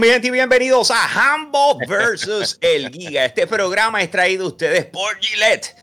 Mi gente, y bienvenidos a Hambo versus el Giga. Este programa es traído a ustedes por Gillette.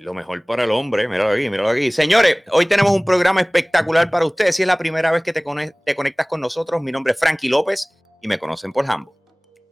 lo mejor para el hombre, míralo aquí, míralo aquí. Señores, hoy tenemos un programa espectacular para ustedes. Si es la primera vez que te, te conectas con nosotros, mi nombre es Frankie López y me conocen por Hambo.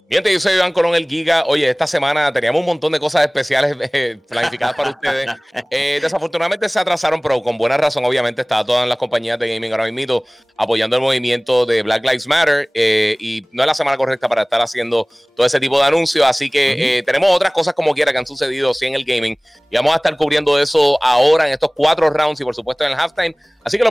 Bien, yo soy Iván Colón, el Giga. Oye, esta semana teníamos un montón de cosas especiales eh, planificadas para ustedes. Eh, desafortunadamente se atrasaron, pero con buena razón, obviamente, estaba todas las compañías de gaming ahora mismo apoyando el movimiento de Black Lives Matter eh, y no es la semana correcta para estar haciendo todo ese tipo de anuncios. Así que tenemos otras cosas como quiera que han sucedido sí, en el gaming y vamos a estar cubriendo eso ahora en estos cuatro rounds y por supuesto en el halftime. Así que lo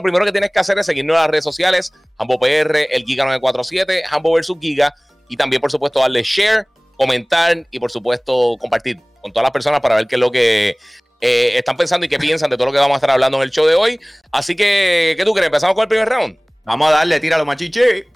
primero que tienes que hacer es seguirnos en las redes sociales, Hambo PR, el Giga 947, Hambo versus Giga y también, por supuesto, darle share, comentar y, por supuesto, compartir con todas las personas para ver qué es lo que eh, están pensando y qué piensan de todo lo que vamos a estar hablando en el show de hoy. Así que, ¿qué tú crees? ¿Empezamos con el primer round? Vamos a darle, tíralo, machiche.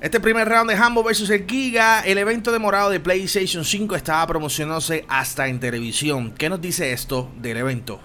Este primer round de Hambo versus el Giga, el evento de morado de PlayStation 5 estaba promocionándose hasta en televisión. ¿Qué nos dice esto del evento?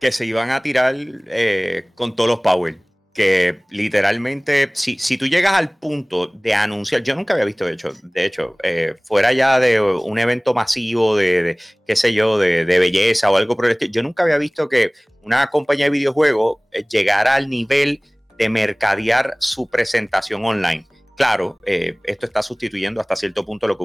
Que se iban a tirar eh, con todos los power que literalmente, si, si tú llegas al punto de anunciar, yo nunca había visto, de hecho, de hecho eh, fuera ya de un evento masivo de, qué sé yo, de, belleza o algo por el estilo, yo nunca había visto que una compañía de videojuegos eh, llegara al nivel de mercadear su presentación online. Claro, eh, esto está sustituyendo hasta cierto punto lo que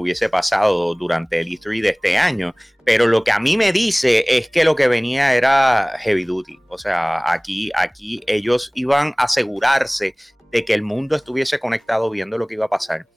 hubiese pasado durante el E3 de este año, pero lo que a mí me dice es que lo que venía era heavy duty. O sea, aquí, aquí ellos iban a asegurarse de que el mundo estuviese conectado viendo lo que iba a pasar,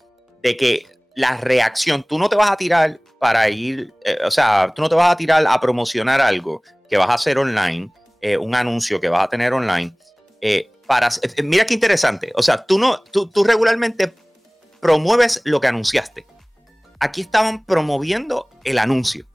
de que la reacción, tú no te vas a tirar para ir, eh, o sea, tú no te vas a tirar a promocionar algo que vas a hacer online, eh, un anuncio que vas a tener online para... Eh, mira qué interesante. O sea, tú, no, tú, tú regularmente promueves lo que anunciaste. Aquí estaban promoviendo el anuncio.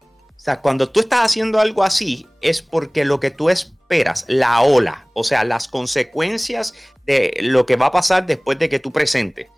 O sea, cuando tú estás haciendo algo así, es porque lo que tú esperas, la ola, o sea, las consecuencias de lo que va a pasar después de que tú presentes,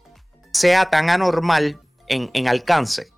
sea tan anormal en, en alcance,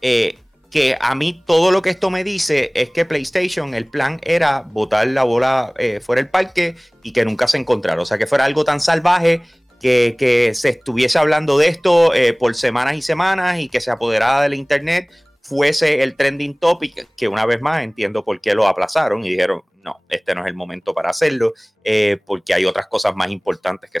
eh, que a mí todo lo que esto me dice es que PlayStation, el plan era botar la bola eh, fuera del parque y que nunca se encontrara. O sea, que fuera algo tan salvaje que, se estuviese hablando de esto eh, por semanas y semanas y que se apoderara del Internet, fuese el trending topic, que una vez más entiendo por qué lo aplazaron y dijeron, no, este no es el momento para hacerlo, eh, porque hay otras cosas más importantes que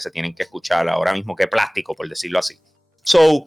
se tienen que escuchar ahora mismo que plástico, por decirlo así. So,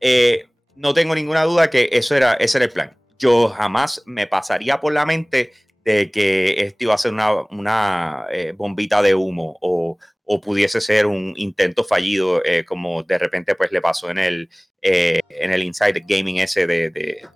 eh, no tengo ninguna duda que eso era, ese era el plan. Yo jamás me pasaría por la mente de que esto iba a ser una, eh, bombita de humo o, pudiese ser un intento fallido, eh, como de repente pues le pasó en el, eh, en el Gaming ese de,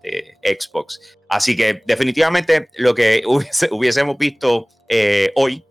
Xbox. Así que definitivamente lo que hubiésemos visto hoy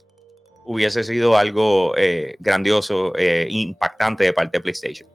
hubiese sido algo grandioso, impactante de parte de PlayStation.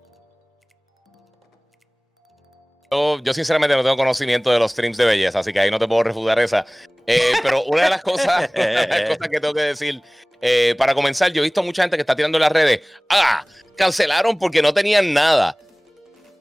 Yo, sinceramente no tengo conocimiento de los streams de belleza, así que ahí no te puedo refutar esa. Eh, pero una de las cosas, que tengo que decir, eh, para comenzar, yo he visto mucha gente que está tirando en las redes, ah, cancelaron porque no tenían nada.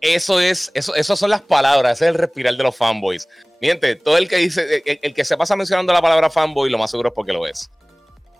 Eso es, eso, eso son las palabras, ese es el respirar de los fanboys. Miente, todo el que dice, el, que se pasa mencionando la palabra fanboy, lo más seguro es porque lo es.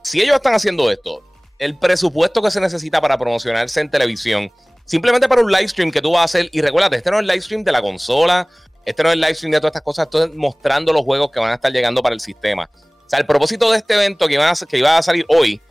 Si ellos están haciendo esto, el presupuesto que se necesita para promocionarse en televisión, Simplemente para un live stream que tú vas a hacer. Y recuérdate, este no es el live stream de la consola. Este no es el live stream de todas estas cosas. Esto es mostrando los juegos que van a estar llegando para el sistema. O sea, el propósito de este evento que, iba a, salir hoy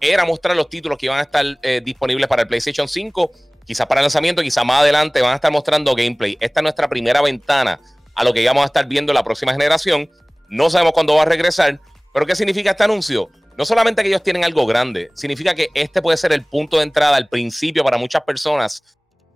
era mostrar los títulos que iban a estar eh, disponibles para el PlayStation 5. Quizás para el lanzamiento, quizás más adelante van a estar mostrando gameplay. Esta es nuestra primera ventana a lo que íbamos a estar viendo en la próxima generación. No sabemos cuándo va a regresar. Pero ¿qué significa este anuncio? No solamente que ellos tienen algo grande, significa que este puede ser el punto de entrada, el principio para muchas personas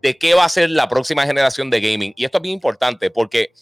de qué va a ser la próxima generación de gaming. Y esto es bien importante porque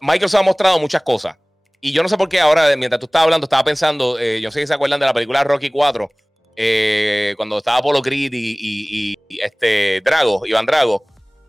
Microsoft ha mostrado muchas cosas. Y yo no sé por qué ahora, mientras tú estabas hablando, estaba pensando, eh, yo sé que se acuerdan de la película Rocky 4, eh, cuando estaba Apollo Creed y, este Drago, Iván Drago,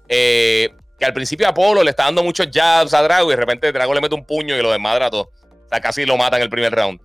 eh, que al principio Apolo le está dando muchos jabs a Drago y de repente Drago le mete un puño y lo desmadra todo. O sea, casi lo mata en el primer round.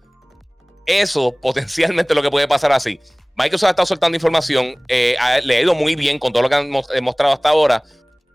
Eso potencialmente lo que puede pasar así. Microsoft ha estado soltando información, eh, ha, le ha ido muy bien con todo lo que han mostrado hasta ahora,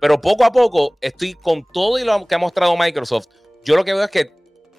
pero poco a poco estoy con todo y lo que ha mostrado Microsoft. Yo lo que veo es que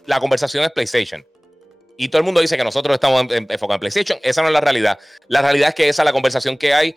la conversación es PlayStation. Y todo el mundo dice que nosotros estamos enfocados en PlayStation. Esa no es la realidad. La realidad es que esa es la conversación que hay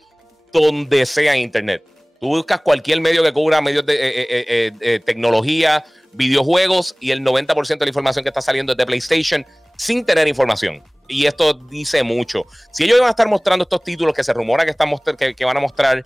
donde sea Internet. Tú buscas cualquier medio que cubra medios de eh, eh, eh, tecnología, videojuegos y el 90% de la información que está saliendo es de PlayStation sin tener información. Y esto dice mucho. Si ellos van a estar mostrando estos títulos que se rumora que, están que, van a mostrar,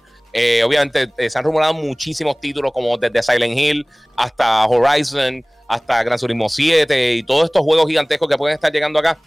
obviamente se han rumorado muchísimos títulos como desde Silent Hill hasta Horizon, hasta Gran Turismo 7 y todos estos juegos gigantescos que pueden estar llegando acá.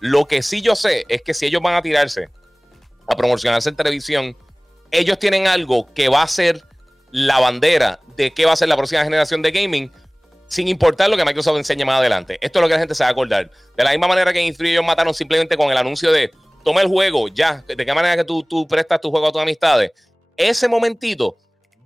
Lo que sí yo sé es que si ellos van a tirarse a promocionarse en televisión, ellos tienen algo que va a ser la bandera de qué va a ser la próxima generación de gaming, sin importar lo que Microsoft enseñe más adelante. Esto es lo que la gente se va a acordar. De la misma manera que en ellos mataron simplemente con el anuncio de toma el juego, ya, de qué manera que tú, tú prestas tu juego a tus amistades. Ese momentito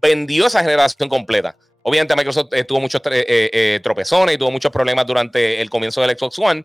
vendió esa generación completa. Obviamente Microsoft eh, tuvo muchos eh, eh, tropezones y tuvo muchos problemas durante el comienzo del Xbox One,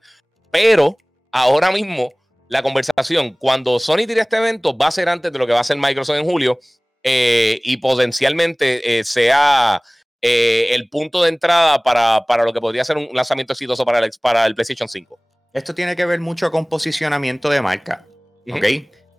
pero ahora mismo la conversación. Cuando Sony tire este evento, va a ser antes de lo que va a hacer Microsoft en julio y potencialmente sea eh, el punto de entrada para, para, lo que podría ser un lanzamiento exitoso para el, para el PlayStation 5. Esto tiene que ver mucho con posicionamiento de marca. ¿Ok?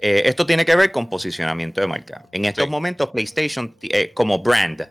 esto tiene que ver con posicionamiento de marca. En estos momentos, PlayStation como brand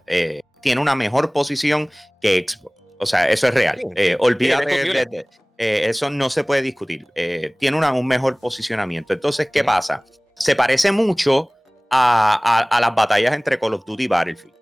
tiene una mejor posición que Xbox. O sea, eso es real. olvídate de, eh, eso no se puede discutir. Eh, tiene un mejor posicionamiento. Entonces, ¿qué pasa? Se parece mucho a, las batallas entre Call of Duty y Battlefield.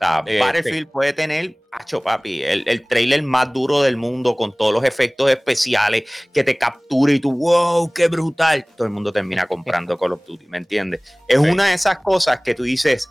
Sea, eh, Battlefield puede tener, hacho papi, el, el, trailer más duro del mundo con todos los efectos especiales que te captura y tú, wow, qué brutal. Todo el mundo termina comprando Call of Duty, ¿me entiendes? Es una de esas cosas que tú dices,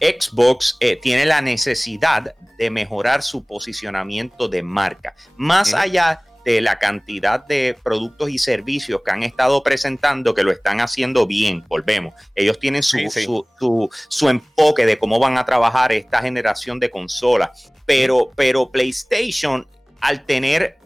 Xbox tiene la necesidad de mejorar su posicionamiento de marca. Más allá de la cantidad de productos y servicios que han estado presentando que lo están haciendo bien. Volvemos. Ellos tienen su, Su, su, enfoque de cómo van a trabajar esta generación de consolas. Pero, pero PlayStation, al tener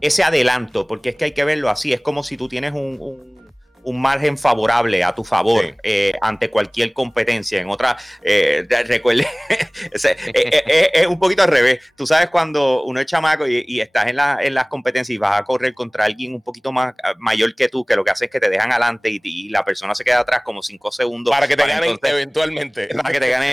ese adelanto, porque es que hay que verlo así, es como si tú tienes un un margen favorable a tu favor eh, ante cualquier competencia. En otra, eh, recuerde, eh, es, un poquito al revés. Tú sabes cuando uno es chamaco y, estás en, la, en, las competencias y vas a correr contra alguien un poquito más ah, mayor que tú, que lo que hace es que te dejan adelante y, la persona se queda atrás como cinco segundos. Para que te ganen eventualmente. Para que te ganen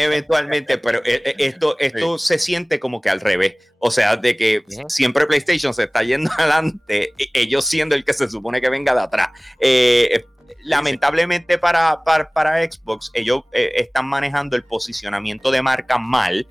eventualmente, pero esto, esto se siente como que al revés. O sea, de que siempre PlayStation se está yendo adelante, e, ellos siendo el que se supone que venga de atrás. Eh, lamentablemente para, para, Xbox, ellos eh, están manejando el posicionamiento de marca mal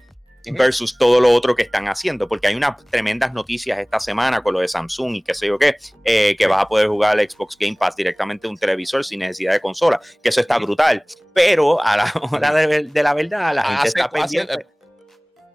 versus todo lo otro que están haciendo, porque hay unas tremendas noticias esta semana con lo de Samsung y qué sé yo qué, eh, que vas a poder jugar al Xbox Game Pass directamente de un televisor sin necesidad de consola, que eso está brutal, pero a la hora de, la verdad, la gente está pendiente.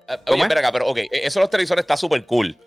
Eh, oye, espera acá, pero ok, eso de los televisores está súper cool.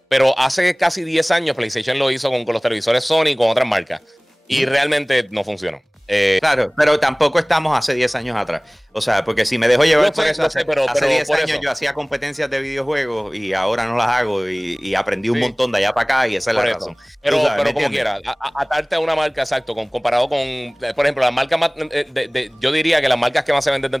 Pero hace casi 10 años PlayStation lo hizo con, con los televisores Sony y con otras marcas. Y realmente no funcionó. Eh, claro, pero tampoco estamos hace 10 años atrás. O sea, porque si me dejo llevar por eso, hace, pero, 10 años yo hacía competencias de videojuegos y ahora no las hago y, aprendí un montón de allá para acá y esa es la razón. Pero, pero como quiera, atarte a una marca, exacto, comparado con, eh, por ejemplo, las marcas más, eh, yo diría que las marcas que más se venden en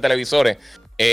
televisores,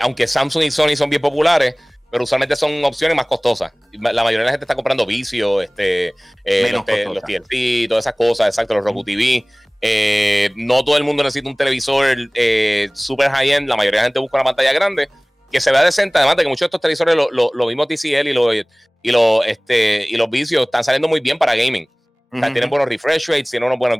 aunque Samsung y Sony son bien populares, pero usualmente son opciones más costosas. La mayoría de la gente está comprando vicio, este, eh, los, TLC, todas esas cosas, exacto, los Roku TV. Eh, no todo el mundo necesita un televisor eh, super high-end, la mayoría de la gente busca una pantalla grande que se vea decente, además de que muchos de estos televisores, lo, lo, lo mismo TCL y, lo, y, lo, este, y los vicios están saliendo muy bien para gaming. tienen buenos refresh rates, tienen unos buenos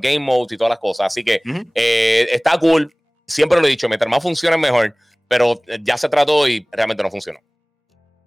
game modes y todas las cosas. Así que eh, está cool. Siempre lo he dicho, mientras más funciona mejor, pero ya se trató y realmente no funcionó.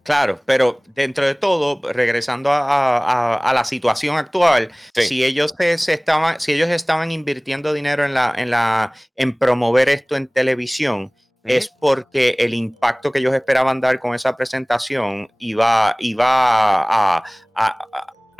Claro, pero dentro de todo, regresando a, la situación actual, si ellos se, estaban, si ellos estaban invirtiendo dinero en la, en la, en promover esto en televisión, es porque el impacto que ellos esperaban dar con esa presentación iba, iba a,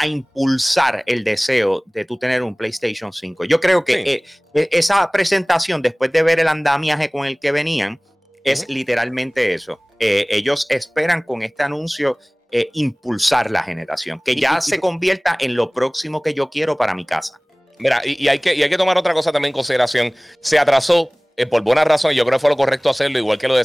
impulsar el deseo de tú tener un PlayStation 5. Yo creo que eh, e, esa presentación, después de ver el andamiaje con el que venían, es literalmente eso. Eh, ellos esperan con este anuncio eh, impulsar la generación, que ya se convierta en lo próximo que yo quiero para mi casa. Mira, y, hay, que, hay que tomar otra cosa también en consideración. Se atrasó eh, por buena razón, yo creo que fue lo correcto hacerlo, igual que lo de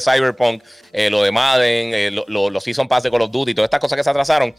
Cyberpunk, lo de Madden, los Season Pass de Call of Duty, todas estas cosas que se atrasaron.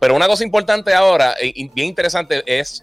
Pero una cosa importante ahora, bien interesante, es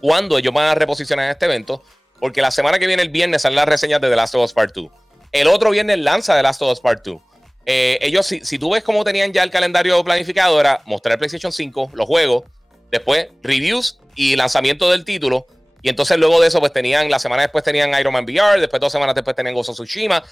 cuándo ellos van a reposicionar este evento, porque la semana que viene, el viernes, salen las reseñas de The Last of Us Part 2. El otro viernes lanza The Last of Us Part 2. Eh, ellos, si, tú ves cómo tenían ya el calendario planificado, era mostrar PlayStation 5, los juegos, después reviews y lanzamiento del título. Y entonces luego de eso, pues tenían, la semana después tenían Iron Man VR, después dos semanas después tenían Gozo Tsushima.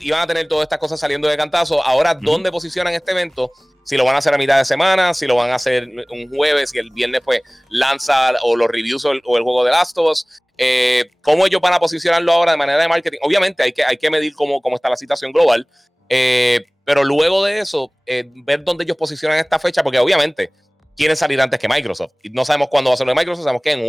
iban a tener todas estas cosas saliendo de cantazo. Ahora, ¿dónde posicionan este evento? Si lo van a hacer a mitad de semana, si lo van a hacer un jueves y el viernes pues lanza o los reviews o el, juego de Last of Us. Eh, ¿Cómo ellos van a posicionarlo ahora de manera de marketing? Obviamente hay que, hay que medir cómo, cómo está la situación global. Eh, pero luego de eso, eh, ver dónde ellos posicionan esta fecha, porque obviamente quieren salir antes que Microsoft. Y no sabemos cuándo va a ser lo de Microsoft, sabemos que en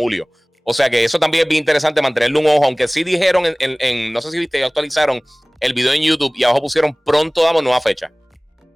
julio. O sea que eso también es bien interesante mantenerle un ojo, aunque sí dijeron en, no sé si viste, actualizaron el video en YouTube y abajo pusieron pronto damos nueva fecha.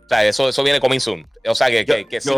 O sea, eso, eso viene coming soon. O sea que, que, sí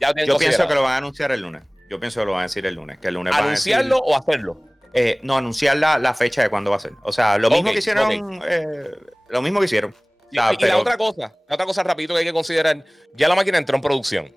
ya, Yo pienso que lo van a anunciar el lunes. Yo pienso que lo van a decir el lunes. Que el lunes ¿Anunciarlo o hacerlo? Eh, no, anunciar la, fecha de cuándo va a ser. O sea, lo mismo que hicieron. Eh, lo mismo que hicieron. y, la otra cosa, la otra cosa rapidito que hay que considerar, ya la máquina entró en producción.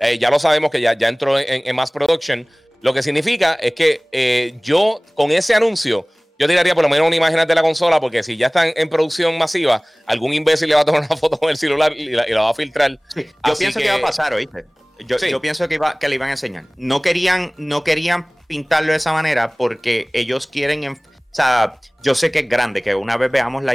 Eh, ya lo sabemos que ya, ya entró en, en mass production. Lo que significa es que eh, yo, con ese anuncio, yo tiraría por lo menos una imagen de la consola, porque si ya están en producción masiva, algún imbécil le va a tomar una foto con el celular y la, va a filtrar. yo pienso que... va a pasar, ¿oíste? Yo, yo pienso que, que le iban a enseñar. No querían, no querían pintarlo de esa manera porque ellos quieren. O sea, yo sé que es grande, que una vez veamos la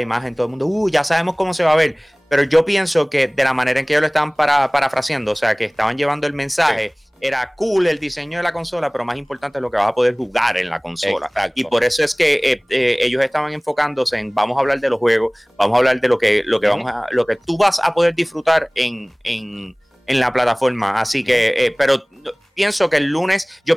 imagen, todo el mundo, uh, ya sabemos cómo se va a ver. Pero yo pienso que de la manera en que ellos lo estaban para, parafraseando, o sea, que estaban llevando el mensaje era cool el diseño de la consola, pero más importante es lo que vas a poder jugar en la consola. Y por eso es que eh, eh, ellos estaban enfocándose en vamos a hablar de los juegos, vamos a hablar de lo que, lo que, vamos a, lo que tú vas a poder disfrutar en, en, en la plataforma. Así que, eh, pero pienso que el lunes, yo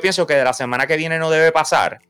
pienso que de la semana que viene no debe pasar.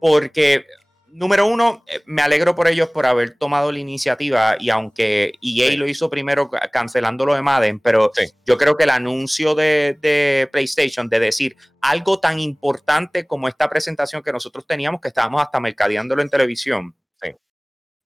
porque número uno, eh, me alegro por ellos por haber tomado la iniciativa y aunque EA lo hizo primero cancelando lo de Madden, pero yo creo que el anuncio de, PlayStation de decir algo tan importante como esta presentación que nosotros teníamos, que estábamos hasta mercadeándolo en televisión,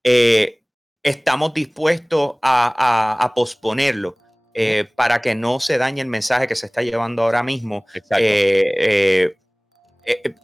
eh, estamos dispuestos a, posponerlo. Eh, para que no se dañe el mensaje que se está llevando ahora mismo. Eh, eh,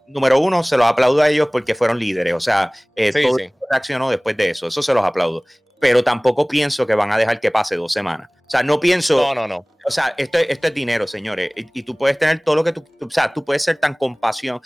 número uno, se los aplaudo a ellos porque fueron líderes. O sea, eh, todo reaccionó después de eso. Eso se los aplaudo. Pero tampoco pienso que van a dejar que pase dos semanas. O sea, no pienso. No, no, no. O sea, esto, esto es dinero, señores. Y, tú puedes tener todo lo que tú. O sea, tú puedes ser tan compasión.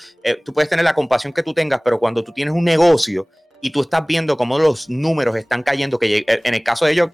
tú puedes tener la compasión que tú tengas, pero cuando tú tienes un negocio y tú estás viendo cómo los números están cayendo, que en el caso de ellos,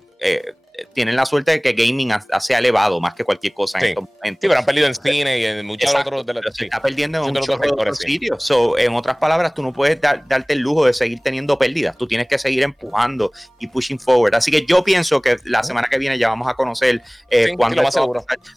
tienen la suerte de que gaming se ha elevado más que cualquier cosa en estos momentos. Sí, pero han perdido en cine y en muchos otros. De se está perdiendo en muchos otros, sitios. en otras palabras, tú no puedes darte el lujo de seguir teniendo pérdidas. Tú tienes que seguir empujando y pushing forward. Así que yo pienso que la semana que viene ya vamos a conocer eh, cuándo.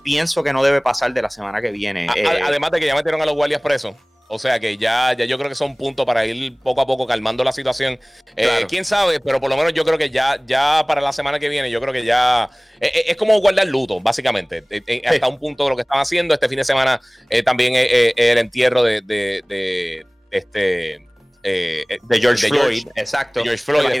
Pienso que no debe pasar de la semana que viene. Eh, además de que ya metieron a los guardias presos. O sea que ya, ya yo creo que son puntos para ir poco a poco calmando la situación. Eh, Quién sabe, pero por lo menos yo creo que ya, ya para la semana que viene, yo creo que ya eh, eh, es como guardar luto, básicamente. Hasta un punto de lo que están haciendo. Este fin de semana también el entierro de, de, de este eh, eh, de George Floyd, exacto. George Floyd,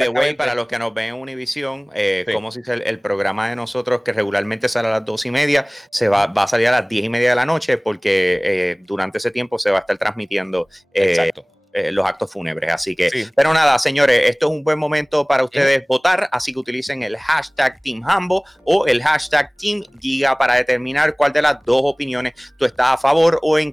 de way, para los que nos ven en Univision, eh, como si el, el, programa de nosotros que regularmente sale a las dos y media, se va, va a salir a las diez y media de la noche porque eh, durante ese tiempo se va a estar transmitiendo exacto. Eh, los actos fúnebres. Así que, pero nada, señores, esto es un buen momento para ustedes votar, así que utilicen el hashtag Team Hambo o el hashtag Team Giga para determinar cuál de las dos opiniones tú estás a favor o en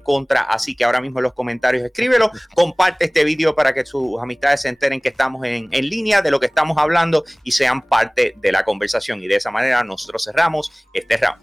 contra. Así que ahora mismo en los comentarios escríbelo, comparte este video para que sus amistades se enteren que estamos en, en línea de lo que estamos hablando y sean parte de la conversación. Y de esa manera nosotros cerramos este round.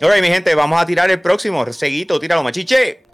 Ahora, mi gente, vamos a tirar el próximo. Seguito, tíralo, machiche.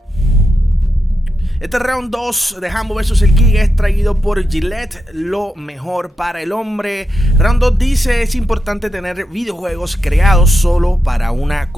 Este round 2 de Hambo vs el Giga es traído por Gillette, lo mejor para el hombre. Round 2 dice es importante tener videojuegos creados solo para una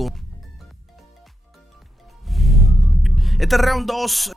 Este round 2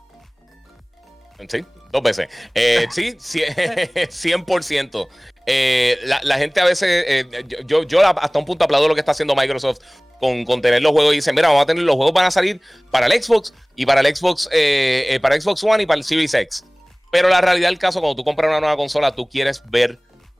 Sí, dos veces. Eh, sí, 100%. Eh, la, gente a veces, eh, yo, yo hasta un punto aplaudo lo que está haciendo Microsoft con, tener los juegos y dicen, mira, vamos a tener los juegos van a salir para el Xbox y para el Xbox, eh, para Xbox One y para el Series X. Pero la realidad del caso, cuando tú compras una nueva consola, tú quieres ver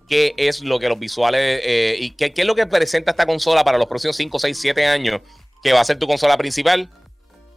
qué es lo que los visuales y qué, qué, es lo que presenta esta consola para los próximos 5, 6, 7 años, que va a ser tu consola principal,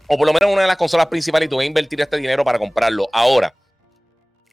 o por lo menos una de las consolas principales y tú vas a invertir este dinero para comprarlo. Ahora,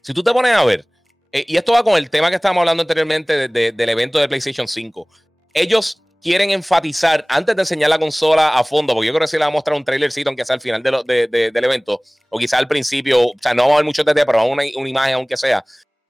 si tú te pones a ver, eh, y esto va con el tema que estábamos hablando anteriormente del evento de PlayStation 5, ellos quieren enfatizar, antes de enseñar la consola a fondo, porque yo creo que sí le va a mostrar un trailercito, aunque sea al final de del evento, o quizá al principio, o sea, no vamos a ver mucho detalles, pero vamos a una, una imagen, aunque sea.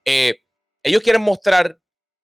Eh, ellos quieren mostrar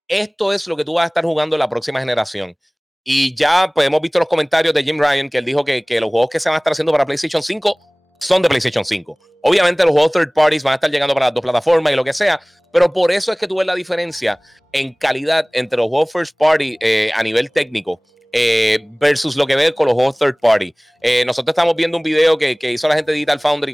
esto es lo que tú vas a estar jugando en la próxima generación. Y ya pues, hemos visto los comentarios de Jim Ryan, que él dijo que, que los juegos que se van a estar haciendo para PlayStation 5 son de PlayStation 5. Obviamente los juegos third parties van a estar llegando para las dos plataformas y lo que sea, pero por eso es que tú ves la diferencia en calidad entre los juegos first party eh, a nivel técnico eh, versus lo que ves con los juegos third party. Eh, nosotros estamos viendo un video que, que, hizo la gente de Digital Foundry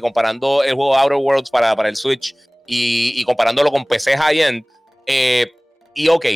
comparando el juego Outer Worlds para, para el Switch y, y comparándolo con PC high-end. y ok,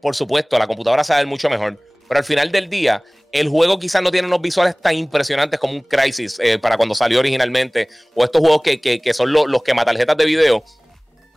por supuesto, la computadora sabe mucho mejor, pero al final del día, el juego quizás no tiene unos visuales tan impresionantes como un Crisis eh, para cuando salió originalmente, o estos juegos que, que, son los que tarjetas de video,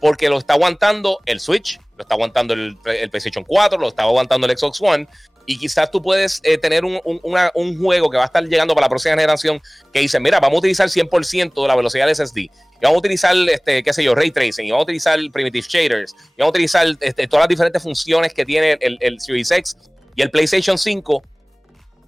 porque lo está aguantando el Switch, lo está aguantando el, PlayStation 4, lo está aguantando el Xbox One, y quizás tú puedes eh, tener un, un, un, juego que va a estar llegando para la próxima generación que dice, mira, vamos a utilizar 100% de la velocidad del SSD, y vamos a utilizar, este, qué sé yo, Ray Tracing, y vamos a utilizar Primitive Shaders, y vamos a utilizar este, todas las diferentes funciones que tiene el, el Series X y el PlayStation 5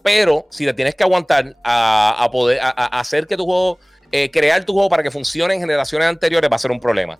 pero si te tienes que aguantar a, poder a, hacer que tu juego, eh, crear tu juego para que funcione en generaciones anteriores, va a ser un problema.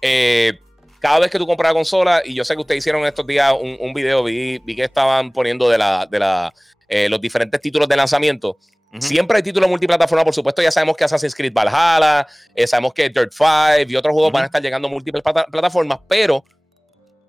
Eh, cada vez que tú compras la consola, y yo sé que ustedes hicieron estos días un, video, vi, vi, que estaban poniendo de, la, de la, eh, los diferentes títulos de lanzamiento. Siempre hay títulos multiplataforma, por supuesto, ya sabemos que Assassin's Creed Valhalla, sabemos que Dirt 5 y otros juegos van a estar llegando a múltiples plataformas, pero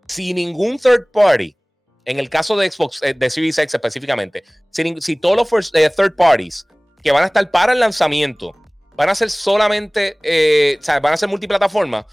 si ningún third party en el caso de Xbox, eh, de Series X específicamente, si, todos los eh, third parties que van a estar para el lanzamiento van a ser solamente, eh, o sea, van a ser multiplataforma,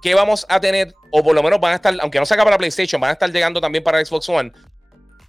¿qué vamos a tener? O por lo menos van a estar, aunque no se para PlayStation, van a estar llegando también para Xbox One.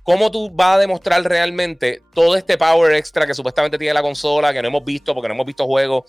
¿Cómo tú vas a demostrar realmente todo este power extra que supuestamente tiene la consola, que no hemos visto porque no hemos visto juegos,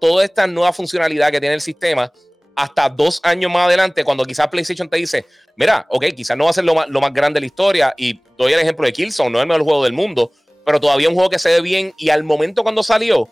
toda esta nueva funcionalidad que tiene el sistema? Hasta dos años más adelante, cuando quizás PlayStation te dice, mira, ok, quizás no va a ser lo más, lo más grande de la historia, y doy el ejemplo de Killzone, no es el mejor juego del mundo, pero todavía un juego que se ve bien, y al momento cuando salió,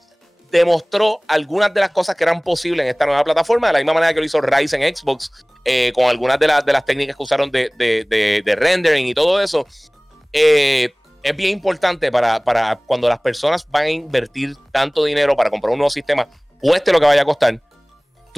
demostró algunas de las cosas que eran posibles en esta nueva plataforma, de la misma manera que lo hizo Rise en Xbox, eh, con algunas de, las de las técnicas que usaron de, de, de, rendering y todo eso. Eh, es bien importante para, para cuando las personas van a invertir tanto dinero para comprar un nuevo sistema, cueste lo que vaya a costar,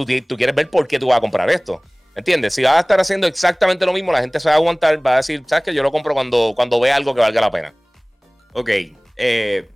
tú, quieres ver por qué tú vas a comprar esto. ¿Entiendes? Si vas a estar haciendo exactamente lo mismo, la gente se va a aguantar, va a decir, ¿sabes que Yo lo compro cuando, cuando ve algo que valga la pena. Ok. Eh,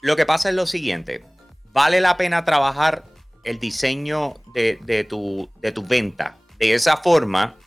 lo que pasa es lo siguiente. Vale la pena trabajar el diseño de, tu, de tu venta. De esa forma,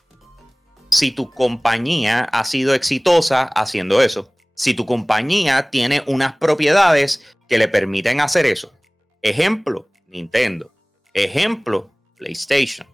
si tu compañía ha sido exitosa haciendo eso. Si tu compañía tiene unas propiedades que le permiten hacer eso. Ejemplo, Nintendo. Ejemplo, PlayStation.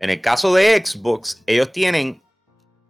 En el caso de Xbox, ellos tienen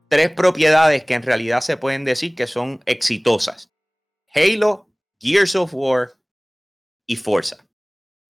tres propiedades que en realidad se pueden decir que son exitosas. Halo, Gears of War y Forza.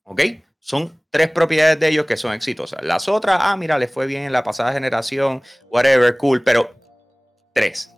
¿Ok? Son tres propiedades de ellos que son exitosas. Las otras, ah, mira, les fue bien en la pasada generación, whatever, cool, pero tres.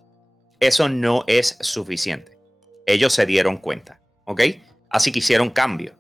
Eso no es suficiente. Ellos se dieron cuenta, ¿ok? Así que hicieron cambio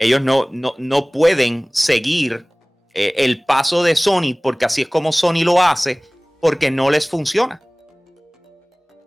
ellos no, no, pueden seguir eh, el paso de Sony porque así es como Sony lo hace, porque no les funciona.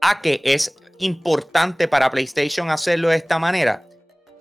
A que es importante para PlayStation hacerlo de esta manera,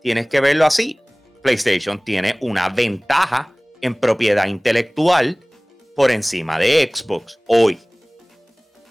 tienes que verlo así. PlayStation tiene una ventaja en propiedad intelectual por encima de Xbox hoy.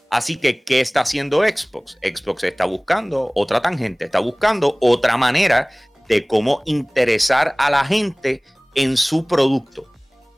Así que, ¿qué está haciendo Xbox? Xbox está buscando otra tangente, está buscando otra manera de cómo interesar a la gente en su producto.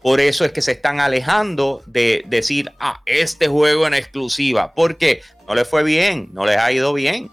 Por eso es que se están alejando de decir, ah, este juego en exclusiva, porque no les fue bien, no les ha ido bien.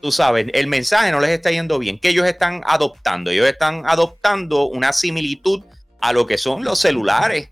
Tú sabes, el mensaje no les está yendo bien. que ellos están adoptando? Ellos están adoptando una similitud a lo que son los celulares.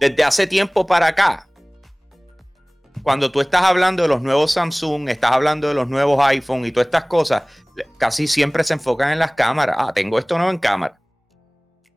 Desde hace tiempo para acá, cuando tú estás hablando de los nuevos Samsung, estás hablando de los nuevos iPhone y todas estas cosas, casi siempre se enfocan en las cámaras. Ah, tengo esto nuevo en cámara.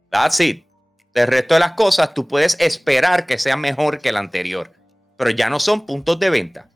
That's it. Del resto de las cosas, tú puedes esperar que sea mejor que el anterior, pero ya no son puntos de venta.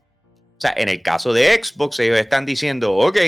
O sea, en el caso de Xbox, ellos están diciendo, ok,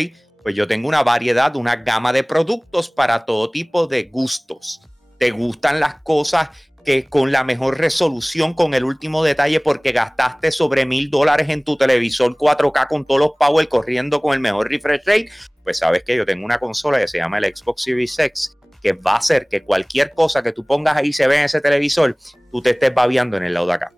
pues yo tengo una variedad, una gama de productos para todo tipo de gustos. ¿Te gustan las cosas que con la mejor resolución, con el último detalle, porque gastaste sobre mil dólares en tu televisor 4K con todos los power corriendo con el mejor refresh rate? Pues sabes que yo tengo una consola que se llama el Xbox Series X que va a hacer que cualquier cosa que tú pongas ahí se vea en ese televisor, tú te estés babeando en el lado de acá.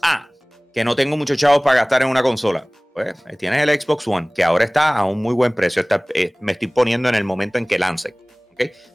Ah, que no tengo muchos chavos para gastar en una consola. Pues tienes el Xbox One, que ahora está a un muy buen precio. Eh, me estoy poniendo en el momento en que lance.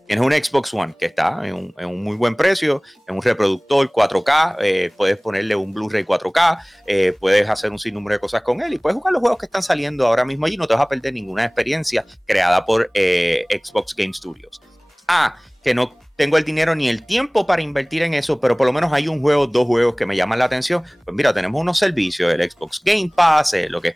Tienes un Xbox One que está en un, muy buen precio, en un reproductor 4K, eh, puedes ponerle un Blu-ray 4K, eh, puedes hacer un sinnúmero de cosas con él y puedes jugar los juegos que están saliendo ahora mismo allí, no te vas a perder ninguna experiencia creada por Xbox Game Studios. Ah, que no tengo el dinero ni el tiempo para invertir en eso, pero por lo menos hay un juego, dos juegos que me llaman la atención. Pues mira, tenemos unos servicios, el Xbox Game Pass, eh, lo que es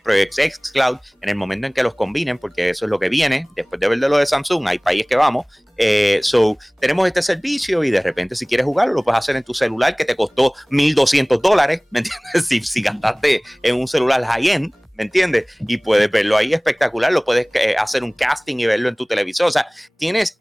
Project X Cloud, en el momento en que los combinen, porque eso es lo que viene, después de ver de lo de Samsung, hay países que vamos. Eh, so, tenemos este servicio y de repente si quieres jugarlo, lo puedes hacer en tu celular que te costó 1.200 dólares, ¿me entiendes? Si, si gastaste en un celular high-end, ¿me entiendes? Y puedes verlo ahí espectacular, lo puedes eh, hacer un casting y verlo en tu televisor. O sea, tienes,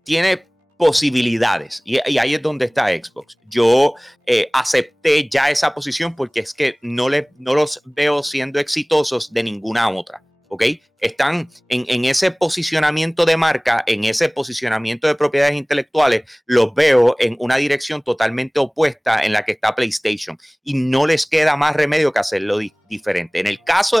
tiene posibilidades. Y, ahí es donde está Xbox. Yo eh, acepté ya esa posición porque es que no, le, no los veo siendo exitosos de ninguna otra. ¿Ok? Están en, en, ese posicionamiento de marca, en ese posicionamiento de propiedades intelectuales, los veo en una dirección totalmente opuesta en la que está PlayStation. Y no les queda más remedio que hacerlo diferente. En el caso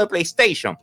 de PlayStation,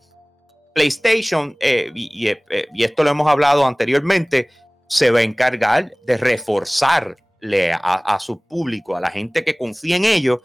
PlayStation, eh, y, eh, y esto lo hemos hablado anteriormente, se va a encargar de reforzarle a, su público, a la gente que confía en ellos,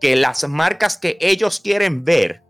que las marcas que ellos quieren ver,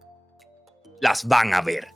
las van a ver.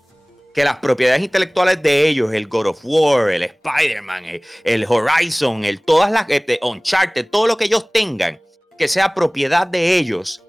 Que las propiedades intelectuales de ellos, el God of War, el Spider-Man, el, Horizon, el, todas las este, Uncharted, todo lo que ellos tengan, que sea propiedad de ellos,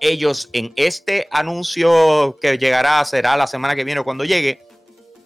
ellos en este anuncio que llegará, será la semana que viene o cuando llegue,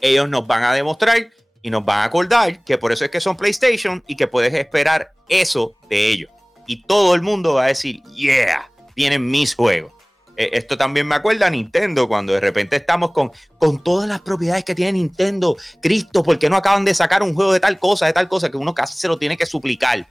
ellos nos van a demostrar y nos van a acordar que por eso es que son PlayStation y que puedes esperar eso de ellos. Y todo el mundo va a decir, yeah, vienen mis juegos. E, esto también me acuerda a Nintendo, cuando de repente estamos con, con todas las propiedades que tiene Nintendo. Cristo, ¿por qué no acaban de sacar un juego de tal cosa, de tal cosa, que uno casi se lo tiene que suplicar?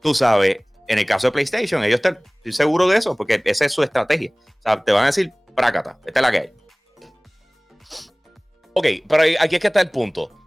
Tú sabes, en el caso de PlayStation, ellos están, estoy seguro de eso, porque esa es su estrategia. O sea, te van a decir, prácata, esta es la que hay. Ok, pero aquí es que está el punto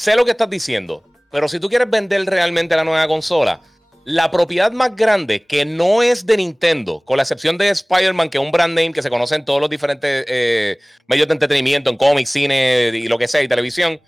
sé lo que estás diciendo, pero si tú quieres vender realmente la nueva consola, la propiedad más grande que no es de Nintendo, con la excepción de Spider-Man, que es un brand name que se conoce en todos los diferentes eh, medios de entretenimiento, en cómics, cine y lo que sea, y televisión,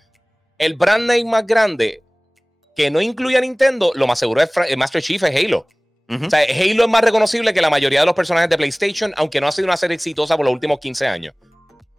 el brand name más grande que no incluye a Nintendo, lo más seguro es eh, Master Chief es Halo. O sea, Halo es más reconocible que la mayoría de los personajes de PlayStation, aunque no ha sido una serie exitosa por los últimos 15 años.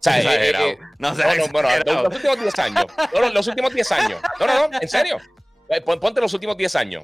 Eh, eh, eh, no, no, bueno, los, últimos 10 años. los últimos 10 años. No, no, no, en serio. Ponte los últimos 10 años.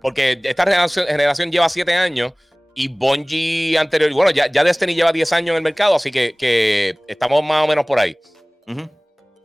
Porque esta generación, lleva 7 años y Bungie anterior, bueno, ya, ya, Destiny lleva 10 años en el mercado, así que, que estamos más o menos por ahí.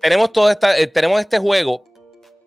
tenemos, todo esta, tenemos este juego,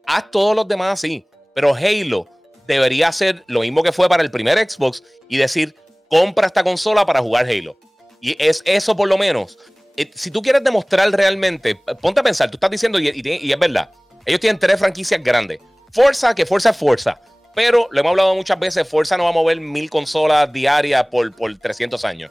haz todos los demás así, pero Halo debería ser lo mismo que fue para el primer Xbox y decir, compra esta consola para jugar Halo. Y es eso por lo menos. Eh, si tú quieres demostrar realmente, ponte a pensar, tú estás diciendo, y, es verdad, ellos tienen tres franquicias grandes. Forza, que Forza es Forza. Pero lo hemos hablado muchas veces, Forza no va a mover mil consolas diarias por, por 300 años.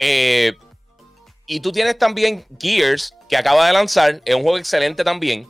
Eh, y tú tienes también Gears, que acaba de lanzar, es un juego excelente también.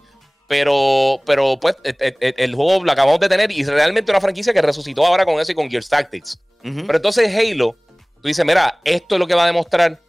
Pero, pero pues eh, el, juego lo acabamos de tener y es realmente una franquicia que resucitó ahora con eso y con Gears Tactics. Pero entonces Halo Tú dices, mira, esto es lo que va a demostrar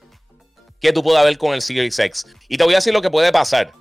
que tú puedes ver con el Series X. Y te voy a decir lo que puede pasar.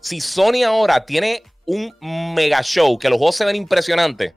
Si Sony ahora tiene un mega show, que los juegos se ven impresionantes,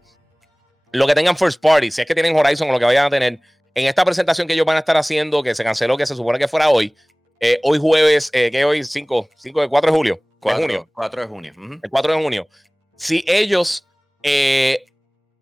lo que tengan first party, si es que tienen Horizon o lo que vayan a tener, en esta presentación que ellos van a estar haciendo, que se canceló, que se supone que fuera hoy, eh, hoy jueves, eh, que hoy 5, 5 de 4 de julio. 4 de junio. 4 de junio. El 4 de junio. Si ellos eh,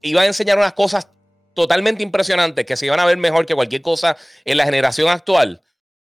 iban a enseñar unas cosas totalmente impresionantes que se iban a ver mejor que cualquier cosa en la generación actual,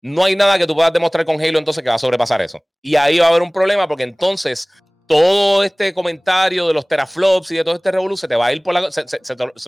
no hay nada que tú puedas demostrar con Halo entonces que va a sobrepasar eso. Y ahí va a haber un problema porque entonces todo este comentario de los teraflops y de todo este revolú se te va a ir por la. Se,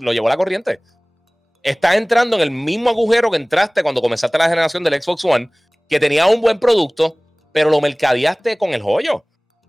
lo llevó la corriente. Estás entrando en el mismo agujero que entraste cuando comenzaste la generación del Xbox One, que tenía un buen producto, pero lo mercadeaste con el joyo.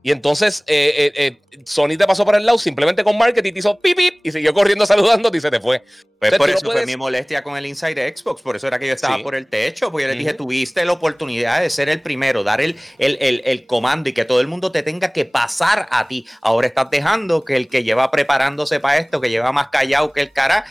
Y entonces eh, eh, eh, Sony te pasó por el lado simplemente con marketing, te hizo pip, pip y siguió corriendo saludando y se te fue. Pues por eso fue mi molestia con el Inside Xbox, por eso era que yo estaba por el techo, porque yo le dije, tuviste la oportunidad de ser el primero, dar el, el, el, comando y que todo el mundo te tenga que pasar a ti. Ahora estás dejando que el que lleva preparándose para esto, que lleva más callado que el cara,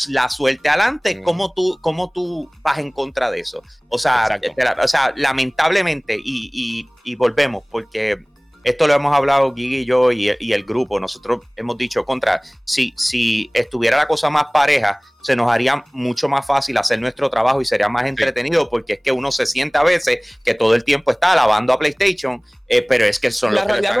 la suelte adelante. ¿Cómo, tú, ¿Cómo tú vas en contra de eso? O sea, o sea lamentablemente, y, y, y volvemos, porque esto lo hemos hablado Gigi y yo y, el grupo. Nosotros hemos dicho contra, si, si estuviera la cosa más pareja, se nos haría mucho más fácil hacer nuestro trabajo y sería más entretenido porque es que uno se siente a veces que todo el tiempo está alabando a PlayStation, eh, pero es que son los que lo están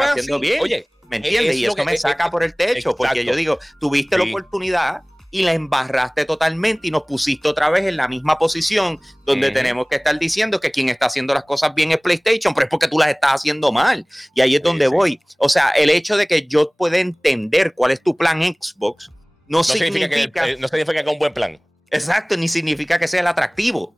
haciendo bien. Oye, ¿me entiendes? y eso me saca por el techo porque yo digo, tuviste la oportunidad y la embarraste totalmente y nos pusiste otra vez en la misma posición donde tenemos que estar diciendo que quien está haciendo las cosas bien es PlayStation, pero es porque tú las estás haciendo mal. Y ahí es donde voy. O sea, el hecho de que yo pueda entender cuál es tu plan Xbox no, significa, que, no significa que un buen plan. Exacto, ni significa que sea el atractivo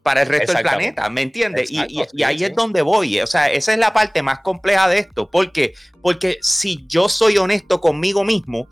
para el resto del planeta, ¿me entiendes? Y, y, ahí es donde voy, o sea, esa es la parte más compleja de esto, porque porque si yo soy honesto conmigo mismo,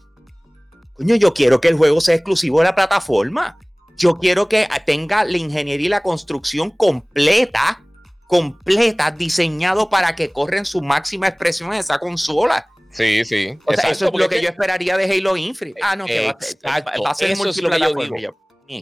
Coño, yo quiero que el juego sea exclusivo de la plataforma. Yo quiero que tenga la ingeniería y la construcción completa, completa, diseñado para que corra en su máxima expresión en esa consola. Sí, sí. O sea, eso es lo que yo esperaría de Halo Infinite. Ah, no, que va, a ser eso es lo que yo digo.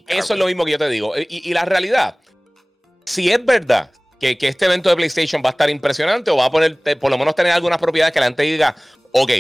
Eso es lo mismo que yo te digo. Y, la realidad, si es verdad que, que, este evento de PlayStation va a estar impresionante o va a poner, por lo menos tener algunas propiedades que la gente diga, ok,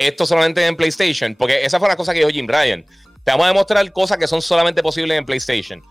esto solamente en PlayStation, porque esa fue la cosa que dijo Jim Ryan. Te vamos a demostrar cosas que son solamente posibles en PlayStation.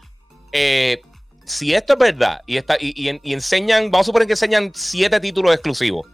Eh, si esto es verdad y, está, y, enseñan, vamos a suponer que enseñan siete títulos exclusivos,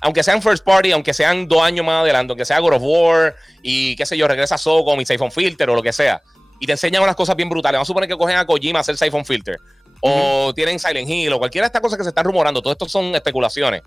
aunque sean first party, aunque sean dos años más adelante, aunque sea God of War y qué sé yo, regresa Soco, mi Siphon Filter o lo que sea, y te enseñan unas cosas bien brutales. Vamos a suponer que cogen a Kojima a hacer Siphon Filter, o tienen Silent Hill, o cualquiera de estas cosas que se están rumorando. Todo esto son especulaciones.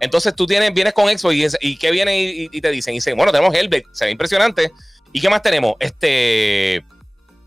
Entonces tú tienes, vienes con Xbox y, y ¿qué viene y, te dicen? Y dicen, bueno, tenemos Hellblade, se ve impresionante. ¿Y qué más tenemos? Este,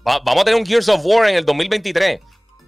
vamos a tener un Gears of War en el 2023.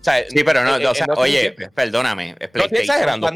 sí, pero no, o sea, oye, perdóname. No, estoy exagerando,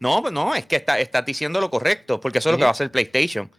no, no, es que está, está diciendo lo correcto, porque eso es lo que va a hacer PlayStation.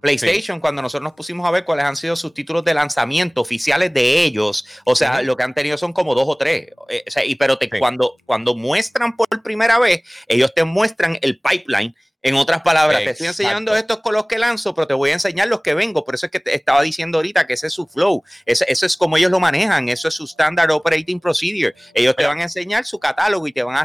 PlayStation, cuando nosotros nos pusimos a ver cuáles han sido sus títulos de lanzamiento oficiales de ellos, o sea, lo que han tenido son como dos o tres. Eh, o sea, y, pero te, cuando, cuando muestran por primera vez, ellos te muestran el pipeline en otras palabras, te estoy enseñando estos con los que lanzo, pero te voy a enseñar los que vengo. Por eso es que te estaba diciendo ahorita que ese es su flow. Ese, eso es como ellos lo manejan. Eso es su standard operating procedure. Ellos te van a enseñar su catálogo y te van a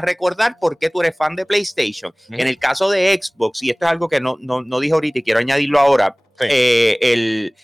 recordar por qué tú eres fan de PlayStation. En el caso de Xbox, y esto es algo que no, no, no dije ahorita y quiero añadirlo ahora, eh, el,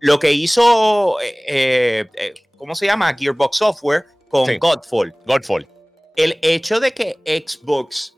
lo que hizo, eh, eh, ¿cómo se llama? Gearbox Software con Godfall. Godfall. El hecho de que Xbox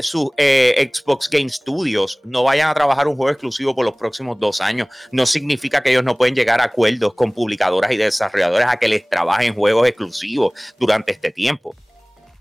sus eh, Xbox Game Studios no vayan a trabajar un juego exclusivo por los próximos dos años, no significa que ellos no pueden llegar a acuerdos con publicadoras y desarrolladores a que les trabajen juegos exclusivos durante este tiempo.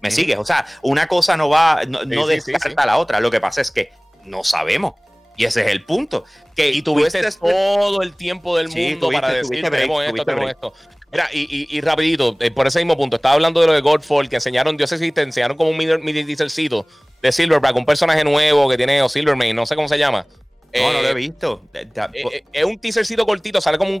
¿Me sigues? O sea, una cosa no va, no, descarta la otra. Lo que pasa es que no sabemos. Y ese es el punto. Que y tuviste todo el tiempo del mundo para decir, tenemos esto, tenemos esto. Mira, y, y, rapidito, eh, por ese mismo punto, estaba hablando de lo de Godfall, que enseñaron, yo sé si te enseñaron como un mini dieselcito de Silverback, un personaje nuevo que tiene, o Silvermane, no sé cómo se llama. No, no lo he eh, visto. Eh, es un teasercito cortito, sale como un,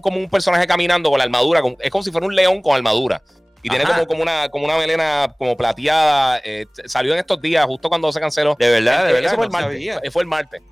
como un personaje caminando con la armadura, es como si fuera un león con armadura. Y tiene como, como, una, como una melena como plateada. salió en estos días, justo cuando se canceló. De verdad, de verdad. fue, el martes, fue el martes.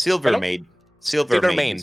Silvermane. Silvermane.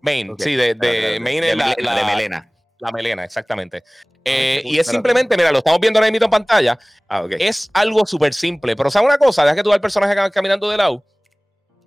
Main, sí, de, de, Main la, de melena. La melena, exactamente. Eh, y es simplemente, mira, lo estamos viendo ahora mismo en pantalla. Ah, es algo súper simple. Pero, ¿sabes una cosa? Deja que tú el personaje caminando de lado.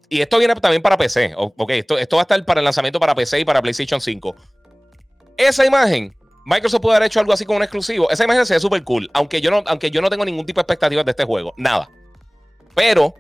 Y esto viene también para PC. Ok, esto, esto va a estar para el lanzamiento para PC y para PlayStation 5. Esa imagen, Microsoft puede haber hecho algo así como un exclusivo. Esa imagen se ve súper cool. Aunque yo, no, aunque yo no tengo ningún tipo de expectativas de este juego. Nada. Pero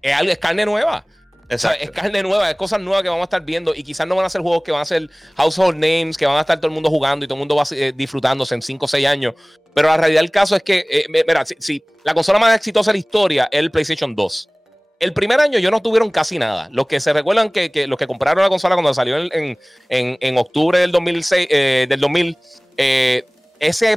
es, algo, es carne nueva es carne nueva, es cosas nuevas que vamos a estar viendo y quizás no van a ser juegos que van a ser household names, que van a estar todo el mundo jugando y todo el mundo va eh, disfrutándose en 5 o 6 años. Pero la realidad del caso es que, eh, mira, si, la consola más exitosa de la historia es el PlayStation 2. El primer año ellos no tuvieron casi nada. Los que se recuerdan que, los que compraron la consola cuando salió en, en, octubre del 2006, eh, del 2000, eh, ese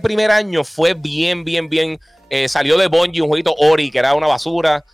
primer año fue bien, bien, bien. Eh, salió de Bungie un jueguito Ori, que era una basura.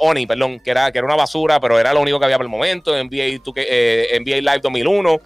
Oni, perdón, que era, que era una basura, pero era lo único que había por el momento. NBA, NBA Live 2001.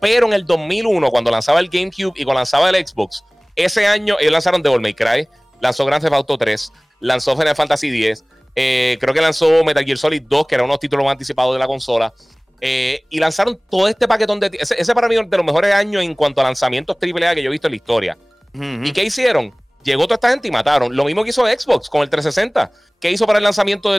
Pero en el 2001, cuando lanzaba el GameCube y cuando lanzaba el Xbox, ese año ellos lanzaron Devil May Cry, lanzó Grand Theft Auto 3, lanzó Final Fantasy X, eh, creo que lanzó Metal Gear Solid 2, que era uno de los títulos más anticipados de la consola. Eh, y lanzaron todo este paquetón de. Ese, para mí es de los mejores años en cuanto a lanzamientos AAA que yo he visto en la historia. ¿Y qué hicieron? Llegó toda esta gente y mataron. Lo mismo que hizo Xbox con el 360. ¿Qué hizo para el lanzamiento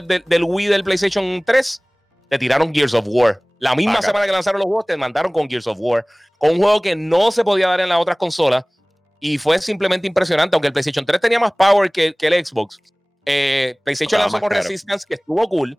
del Wii del PlayStation 3? Te tiraron Gears of War. La misma semana que lanzaron los juegos, te mandaron con Gears of War. Con un juego que no se podía dar en las otras consolas. Y fue simplemente impresionante. Aunque el PlayStation 3 tenía más power que, que el Xbox. Eh, PlayStation lanzó con Resistance, que estuvo cool,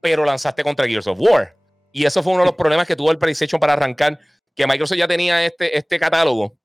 pero lanzaste contra Gears of War. Y eso fue uno de los problemas que tuvo el PlayStation para arrancar, que Microsoft ya tenía este, este catálogo,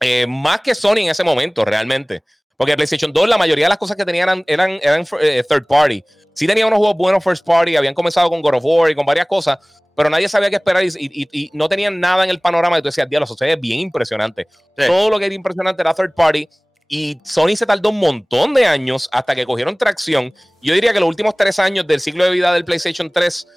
eh, más que Sony en ese momento, realmente. Porque PlayStation 2, la mayoría de las cosas que tenían eran, eran, eh, third party. Sí tenía unos juegos buenos first party, habían comenzado con God of War y con varias cosas, pero nadie sabía qué esperar y, no tenían nada en el panorama. Y tú decías, diablo, eso es bien impresionante. Todo lo que era impresionante era third party y Sony se tardó un montón de años hasta que cogieron tracción. Yo diría que los últimos tres años del ciclo de vida del PlayStation 3,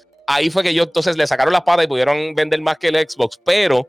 ahí fue que ellos entonces le sacaron la espada y pudieron vender más que el Xbox, pero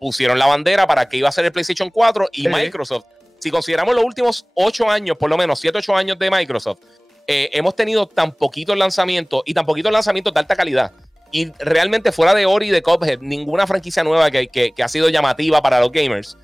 pusieron la bandera para que iba a ser el PlayStation 4 y Microsoft. Si consideramos los últimos ocho años, por lo menos siete, ocho años de Microsoft, eh, hemos tenido tan poquitos lanzamientos y tan poquitos lanzamientos de alta calidad. Y realmente fuera de Ori y de Cuphead, ninguna franquicia nueva que, que ha sido llamativa para los gamers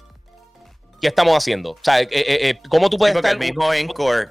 ¿qué estamos haciendo? O sea, eh, eh, ¿cómo tú puedes estar...? El mismo Encore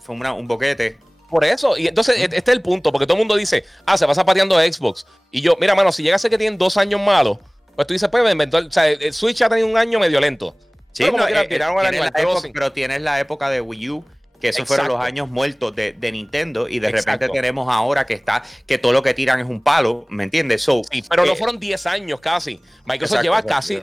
fue un boquete. Por eso, y entonces este es el punto, porque todo el mundo dice, ah, se pasa pateando a Xbox. Y yo, mira, mano, si llega a ser que tienen dos años malos, pues tú dices, pues, o sea, el Switch ha tenido un año medio lento. Sí, pero, no, pero tienes la época de Wii U que esos fueron los años muertos de, Nintendo y de repente tenemos ahora que está que todo lo que tiran es un palo, ¿me entiendes? sí, pero no eh, fueron 10 años casi. Microsoft lleva casi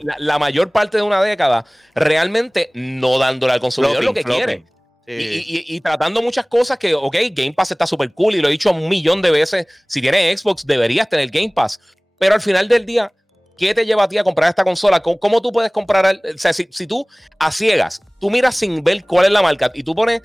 la, mayor parte de una década realmente no dándole al consumidor lo que quiere. Y, tratando muchas cosas que, ok, Game Pass está súper cool y lo he dicho un millón de veces. Si tienes Xbox, deberías tener Game Pass. Pero al final del día, ¿qué te lleva a ti a comprar esta consola? ¿Cómo, tú puedes comprar? o sea, si, tú a ciegas, tú miras sin ver cuál es la marca y tú pones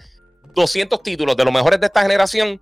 200 títulos de los mejores de esta generación,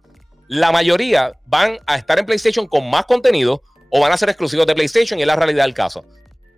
la mayoría van a estar en PlayStation con más contenido o van a ser exclusivos de PlayStation y es la realidad del caso.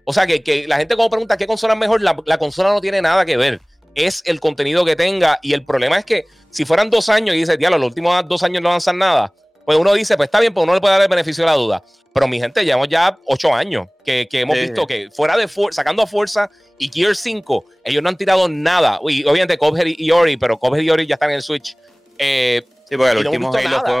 O sea que, la gente como pregunta qué consola es mejor, la, consola no tiene nada que ver. Es el contenido que tenga y el problema es que si fueran dos años y dice, diablo, los últimos dos años no avanzan nada, pues uno dice, pues está bien, pues uno le puede dar el beneficio de la duda. Pero mi gente, llevamos ya ocho años que, hemos visto que fuera de sacando a fuerza y Gear 5, ellos no han tirado nada. Y obviamente Cuphead y Ori, pero Cuphead y Ori ya están en el Switch. Eh, sí, porque el último Halo fue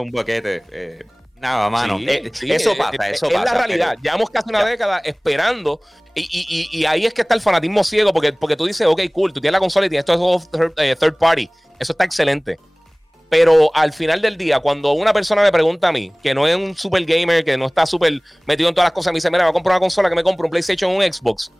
un boquete. Eh, nada, mano. Eh, eso pasa, eso pasa. Es la realidad. Llevamos casi una década esperando. Y, y, ahí es que está el fanatismo ciego, porque, porque tú dices, ok, cool, tú tienes la consola y tienes estos juegos third party. Eso está excelente. Pero al final del día, cuando una persona me pregunta a mí, que no es un super gamer, que no está súper metido en todas las cosas, me dice, mira, voy a comprar una consola que me compre un PlayStation o un Xbox.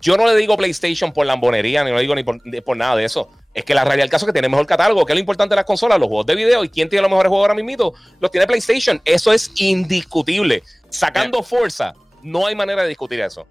Yo no le digo PlayStation por lambonería, ni lo digo ni por, nada de eso. Es que la realidad del caso es que tiene mejor catálogo. que es lo importante de las consolas? Los juegos de video. ¿Y quién tiene los mejores juegos ahora mismo? Los tiene PlayStation. Eso es indiscutible. Sacando fuerza, no hay manera de discutir eso.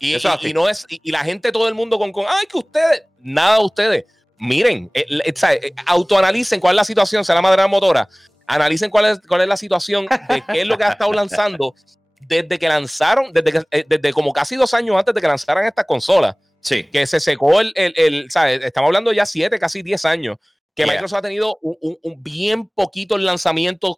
Y, y, no es, y, la gente, todo el mundo con, con, ay, que ustedes, nada de ustedes miren, eh, eh, eh, autoanalicen cuál es la situación, sea la madera motora, analicen cuál es, cuál es la situación de qué es lo que ha estado lanzando desde que lanzaron, desde, desde como casi dos años antes de que lanzaran esta consola. Sí. Que se secó el, el, estamos hablando ya siete, casi diez años, que Microsoft ha tenido un, bien poquito lanzamientos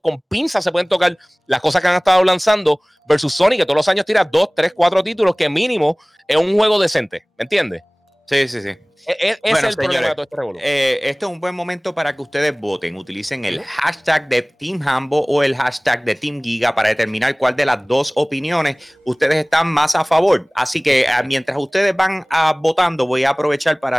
con pinzas se pueden tocar las cosas que han estado lanzando versus Sony, que todos los años tira dos, tres, cuatro títulos, que mínimo es un juego decente, ¿me entiendes? Sí, sí, sí. Es, es el problema de todo este eh, este es un buen momento para que ustedes voten. Utilicen el hashtag de Team Hambo o el hashtag de Team Giga para determinar cuál de las dos opiniones ustedes están más a favor. Así que ah, mientras ustedes van a, ah, votando, voy a aprovechar para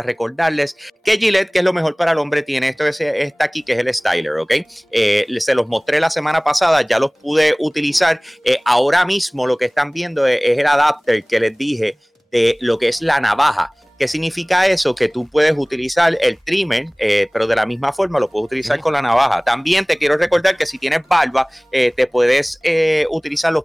recordarles que Gillette, que es lo mejor para el hombre, tiene esto que está aquí, que es el styler, ¿ok? Eh, se los mostré la semana pasada, ya los pude utilizar. Eh, ahora mismo lo que están viendo es el adapter que les dije de lo que es la navaja. ¿Qué significa eso? Que tú puedes utilizar el trimmer, eh, pero de la misma forma lo puedes utilizar con la navaja. También te quiero recordar que si tienes barba, eh, te puedes eh, utilizar los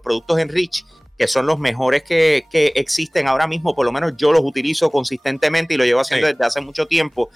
productos Enrich que son los mejores que, existen ahora mismo, por lo menos yo los utilizo consistentemente y lo llevo haciendo desde hace mucho tiempo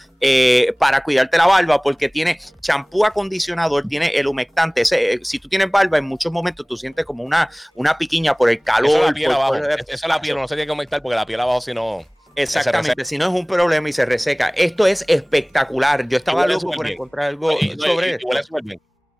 para cuidarte la barba, porque tiene champú acondicionador, tiene el humectante. si tú tienes barba, en muchos momentos tú sientes como una, una piquiña por el calor. Eso es la piel abajo. Eso la piel, no se tiene que humectar porque la piel abajo si no. Exactamente, si no es un problema y se reseca. Esto es espectacular. Yo estaba loco por encontrar algo sobre esto.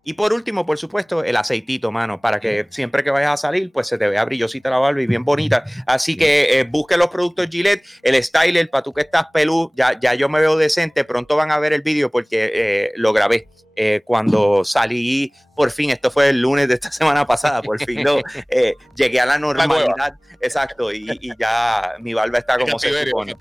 Y por último, por supuesto, el aceitito, mano, para que siempre que vayas a salir, pues se te vea brillosita la barba y bien bonita. Así que eh, busque los productos Gillette, el styler, para tú que estás pelú, ya, ya yo me veo decente, pronto van a ver el vídeo porque eh, lo grabé. Eh, cuando salí, por fin, esto fue el lunes de esta semana pasada, por fin lo, llegué a la normalidad, exacto, y, ya mi barba está como se supone.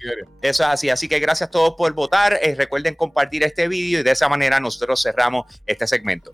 Eso es así, así que gracias a todos por votar, recuerden compartir este vídeo y de esa manera nosotros cerramos este segmento.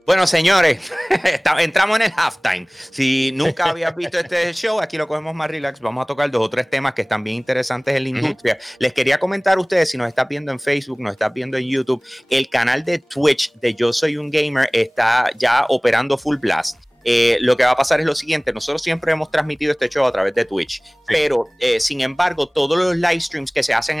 Bueno, señores, entramos en el halftime. Si nunca habías visto este show, aquí lo cogemos más relax. Vamos a tocar dos o tres temas que están bien interesantes en la industria. Les quería comentar a ustedes, si nos están viendo en Facebook, nos están viendo en YouTube, el canal de Twitch de Yo Soy un Gamer está ya operando full blast. Eh, lo que va a pasar es lo siguiente, nosotros siempre hemos transmitido este show a través de Twitch, pero eh, sin embargo, todos los live streams que se hacen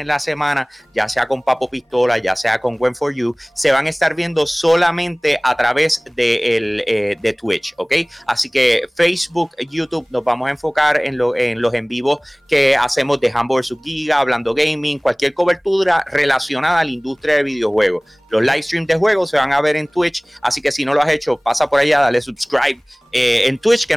en la semana, ya sea con Papo Pistola, ya sea con Gwen for You, se van a estar viendo solamente a través de, el, eh, de Twitch, ¿ok? Así que Facebook, YouTube, nos vamos a enfocar en, lo, en los en vivos que hacemos de Hamburg. Giga, hablando gaming, cualquier cobertura relacionada a la industria de videojuegos. Los live streams de juegos se van a ver en Twitch, así que si no lo has hecho, pasa por allá, dale subscribe eh, en Twitch, que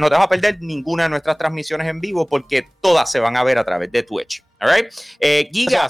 no te vas a perder ninguna de nuestras transmisiones en vivo porque todas se van a ver a través de Twitch. All right? Eh, Giga,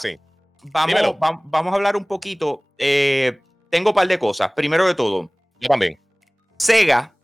vamos, vamos, a hablar un poquito. Eh, tengo un par de cosas. Primero de todo, yo también. Sega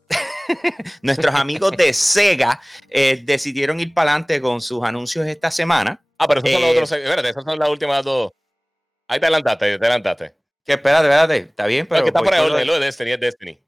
nuestros amigos de Sega decidieron ir para adelante con sus anuncios esta semana. Ah, pero esos son los otros. Espérate, esas son las últimas dos. Ahí te adelantaste, te adelantaste. Que espérate, espérate. Está bien, pero. está por ahí, lo de Destiny es Destiny.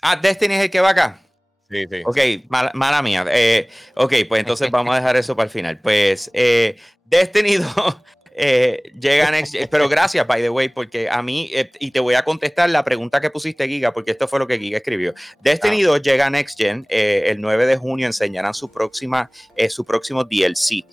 Ah, Destiny es el que va acá. Sí, sí. Ok, mala, mía. Eh, ok, pues entonces vamos a dejar eso para el final. Pues eh, Destiny 2 eh, llega Next Pero gracias, by the way, porque a mí, eh, y te voy a contestar la pregunta que pusiste, Giga, porque esto fue lo que Giga escribió. Destiny 2 ah. llega a Next Gen. el 9 de junio enseñarán su, próxima, su próximo DLC.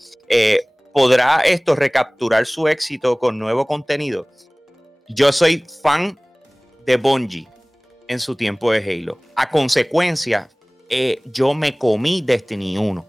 ¿Podrá esto recapturar su éxito con nuevo contenido? Yo soy fan de Bungie en su tiempo de Halo. A consecuencia, eh, yo me comí Destiny 1.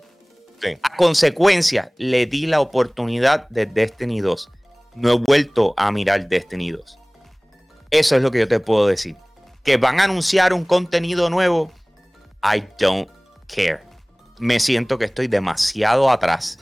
A consecuencia, le di la oportunidad de Destiny 2. No he vuelto a mirar Destiny 2. Eso es lo que yo te puedo decir. Que van a anunciar un contenido nuevo. I don't care. Me siento que estoy demasiado atrás.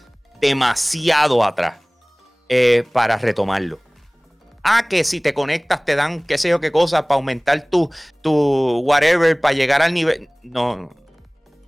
Demasiado atrás. Eh, para retomarlo. Ah, que si te conectas te dan qué sé yo qué cosa para aumentar tu, tu whatever, para llegar al nivel. No,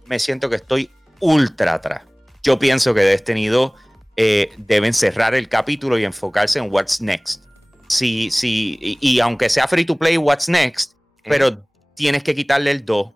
me siento que estoy ultra atrás. Yo pienso que Destiny 2 eh, deben cerrar el capítulo y enfocarse en what's next. Sí, sí, y, aunque sea free to play, what's next, pero tienes que quitarle el 2.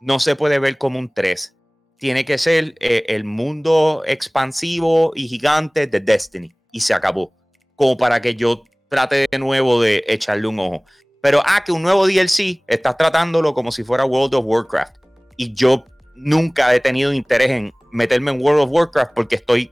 No se puede ver como un 3. Tiene que ser eh, el mundo expansivo y gigante de Destiny. Y se acabó. Como para que yo trate de nuevo de echarle un ojo. Pero, ah, que un nuevo DLC, estás tratándolo como si fuera World of Warcraft. Y yo nunca he tenido interés en meterme en World of Warcraft porque estoy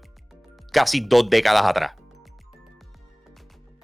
casi dos décadas atrás.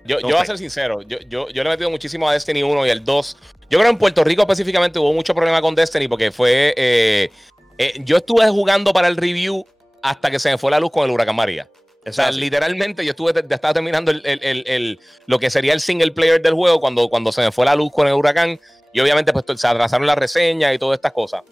Yo, yo voy a ser sincero, yo, yo, yo, le he metido muchísimo a Destiny 1 y el 2. Yo creo que en Puerto Rico específicamente hubo mucho problema con Destiny porque fue... Eh, eh, yo estuve jugando para el review hasta que se me fue la luz con el huracán María. O sea, literalmente yo estuve, estaba terminando el, lo que sería el single player del juego cuando, cuando se me fue la luz con el huracán. Y obviamente pues se atrasaron las reseñas y todas estas cosas.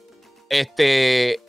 Este,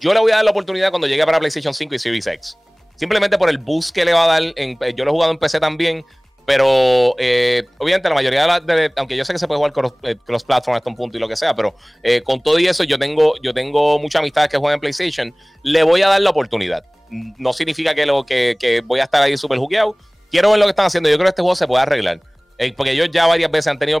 yo le voy a dar la oportunidad cuando llegue para PlayStation 5 y Series X. Simplemente por el boost que le va a dar. En, yo lo he jugado en PC también. Pero eh, obviamente la mayoría de, aunque yo sé que se puede jugar cross, eh, cross platform hasta un punto y lo que sea, pero eh, con todo y eso yo tengo, yo tengo muchas amistades que juegan en PlayStation, le voy a dar la oportunidad. No significa que, lo, que, voy a estar ahí súper jugueado. Quiero ver lo que están haciendo. Yo creo que este juego se puede arreglar. Eh, porque ellos ya varias veces han tenido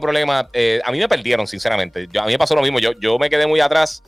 problemas. Eh, a mí me perdieron, sinceramente. Yo, a mí me pasó lo mismo. Yo, yo me quedé muy atrás.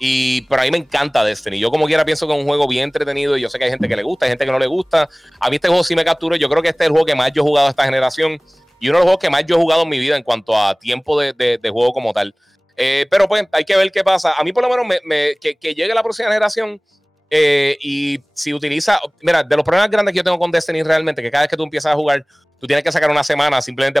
Y, pero a mí me encanta Destiny. Yo como quiera pienso que es un juego bien entretenido y yo sé que hay gente que le gusta, hay gente que no le gusta. A mí este juego sí me captura. Yo creo que este es el juego que más yo he jugado esta generación y uno de los juegos que más yo he jugado en mi vida en cuanto a tiempo de, de, juego como tal. Eh, pero pues hay que ver qué pasa. A mí por lo menos me, que, que, llegue la próxima generación eh, y si utiliza, mira, de los problemas grandes que yo tengo con Destiny realmente, que cada vez que tú empiezas a jugar, tú tienes que sacar una semana simplemente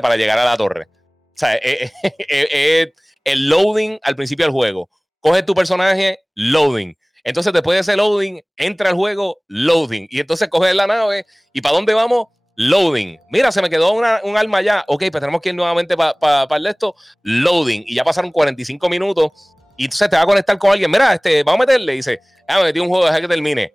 para llegar a la torre. O sea, eh, el loading al principio del juego coge tu personaje, loading. Entonces, después de ese loading, entra al juego, loading. Y entonces coge la nave y ¿para dónde vamos? Loading. Mira, se me quedó un alma allá. Ok, pues tenemos que ir nuevamente para pa, pa esto. Loading. Y ya pasaron 45 minutos. Y entonces te va a conectar con alguien. Mira, este, vamos a meterle. Dice, ah, me metí un juego, deja que termine.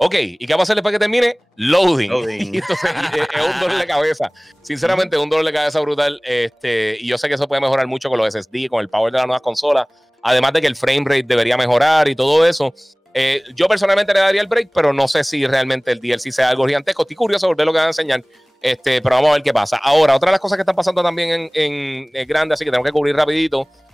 Ok, ¿y qué va a hacer después que termine? Loading. Loading. entonces es un dolor de cabeza. Sinceramente, es un dolor de cabeza brutal. Este, y yo sé que eso puede mejorar mucho con los SSD, con el power de las nuevas consolas. Además de que el frame rate debería mejorar y todo eso. Eh, yo personalmente le daría el break, pero no sé si realmente el DLC sea algo gigantesco. Estoy curioso ver lo que van a enseñar. Este, pero vamos a ver qué pasa. Ahora, otra de las cosas que están pasando también en, en, grande, así que tenemos que cubrir rapidito.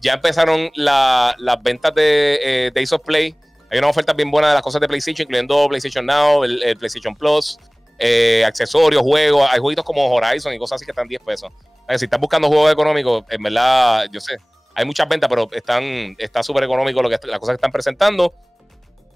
Ya empezaron las ventas de eh, Days of Play. Hay una oferta bien buena de las cosas de PlayStation, incluyendo PlayStation Now, el, PlayStation Plus, eh, accesorios, juegos. Hay jueguitos como Horizon y cosas así que están 10 pesos. si estás buscando juegos económicos, en verdad, yo sé, hay muchas ventas, pero están, está súper económico lo que, las cosas que están presentando.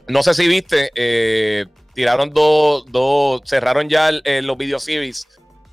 No sé si viste, eh, tiraron dos, dos, cerraron ya los video series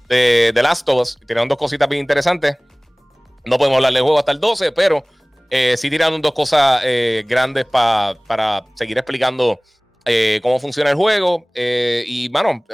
de, de Last of Us, tiraron dos cositas bien interesantes. No podemos hablar del juego hasta el 12, pero eh, sí tiraron dos cosas eh, grandes para seguir explicando cómo funciona el juego. y, bueno,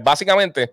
básicamente,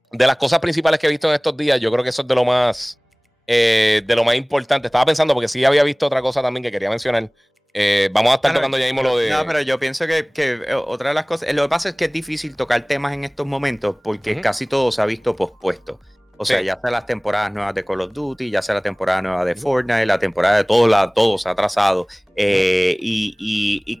de las cosas principales que he visto en estos días, yo creo que eso es de lo más eh, de lo más importante. Estaba pensando, porque sí había visto otra cosa también que quería mencionar. Eh, vamos a estar tocando ya mismo lo de. No, pero yo pienso que, eh, otra de las cosas. Lo que pasa es que es difícil tocar temas en estos momentos porque casi todo se ha visto pospuesto. O sea, ya sea las temporadas nuevas de Call of Duty, ya sea la temporada nueva de Fortnite, la temporada de todo, la, todo se ha atrasado. y, y, y,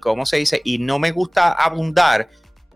¿cómo se dice? Y no me gusta abundar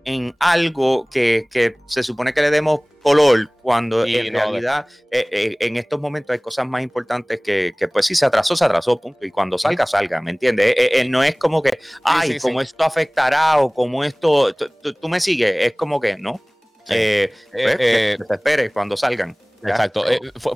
en algo que, que se supone que le demos color cuando en realidad eh, eh, en estos momentos hay cosas más importantes que, que, pues si se atrasó, se atrasó, punto. Y cuando salga, salga, ¿me entiendes? Eh, no es como que, ay, como esto afectará o como esto, tú, me sigues, es como que, ¿no? pues, que se espere cuando salgan. Exacto.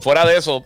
fuera de eso,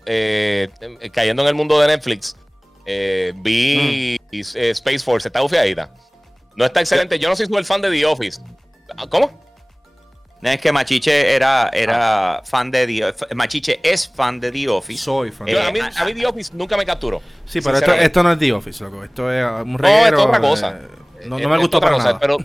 cayendo en el mundo de Netflix, vi mm. Space Force, está bufiadita. No está excelente. Yo no soy súper fan de The Office. ¿Cómo? es que Machiche era, era ah. fan de The Machiche es fan de The Office. Soy fan. a, mí, a, mí, The Office nunca me capturó. Sí, pero esto, esto, no es The Office, loco. Esto es un reguero. No, es otra cosa. Eh, no, no, me gustó para nada. Pero,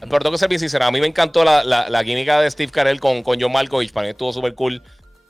pero tengo que ser bien sincero. A mí me encantó la, la, la química de Steve Carell con, con John Malkovich. Para mí estuvo súper cool.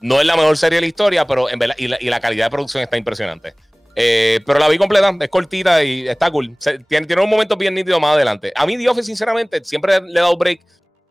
No es la mejor serie de la historia, pero en verdad, y la, y la calidad de producción está impresionante. Eh, pero la vi completa, es cortita y está cool. tiene, tiene un momento bien nítido más adelante. A mí The Office, sinceramente, siempre le he dado break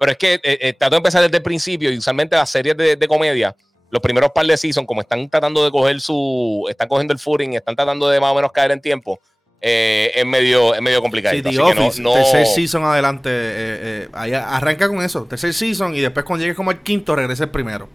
pero es que eh, eh, trato de empezar desde el principio y usualmente las series de, comedia, los primeros par de seasons, como están tratando de coger su. Están cogiendo el footing, están tratando de más o menos caer en tiempo. Eh, es medio es medio complicado. Sí, The Office, tercer season adelante, arranca con eso, tercer season y después cuando llegues como el quinto regresa el primero.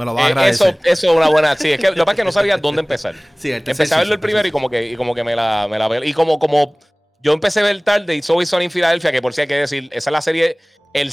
Me lo va a agradecer. Eso, eso es una buena. Sí, es que lo que pasa es que no sabía dónde empezar. Sí, Empecé a verlo el primero y como que, y como que me la, me la Y como, como yo empecé a ver tarde y Soy Sony en Filadelfia, que por si hay que decir, esa es la serie el,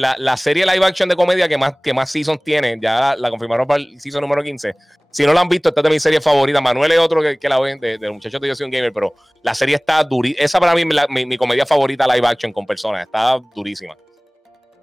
la, la, serie live action de comedia que más, que más seasons tiene, ya la, confirmaron para el season número 15. Si no la han visto, esta es de mi serie favorita. Manuel es otro que, que la ven, de, de, los muchachos de Yo Soy un Gamer, pero la serie está durísima. Esa para mí es mi, mi, comedia favorita live action con personas. Está durísima.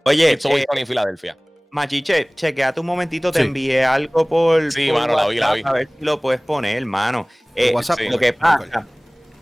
Oye, soy eh, en Filadelfia. Machiche, chequeate un momentito, te envié algo por. Sí, mano, la vi, la vi. A ver si lo puedes poner, hermano. Eh, WhatsApp, lo que pasa.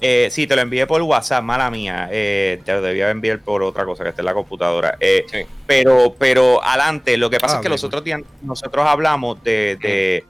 Eh, sí, te lo envié por WhatsApp, mala mía. Eh, te lo debía enviar por otra cosa que esté en la computadora. Eh, pero, pero adelante, lo que pasa ah, es que los otros días nosotros hablamos de, de,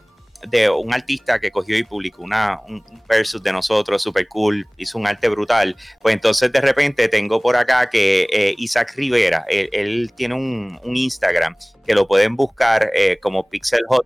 un artista que cogió y publicó una, un versus de nosotros, super cool, hizo un arte brutal. Pues entonces de repente tengo por acá que eh, Isaac Rivera, él, tiene un, un, Instagram que lo pueden buscar como Pixel Hot.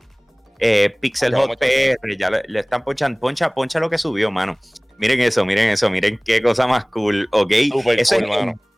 Pixel Hot PR, ya le, le, están ponchando, poncha, poncha lo que subió, mano. Miren eso, miren eso, miren qué cosa más cool, ¿ok? eso es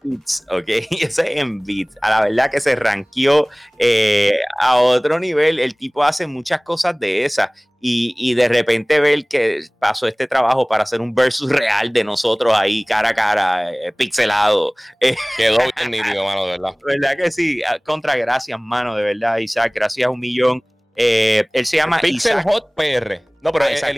Beats, ¿ok? Eso es en Beats. A la verdad que se ranqueó eh, a otro nivel. El tipo hace muchas cosas de esas. Y, de repente ver que pasó este trabajo para hacer un versus real de nosotros ahí cara a cara, eh, pixelado. Quedó bien nítido, mano, de verdad. ¿Verdad que sí? Ah, contra gracias, mano, de verdad, Isaac. Gracias un millón. él se llama Pixel Hot PR. No, pero el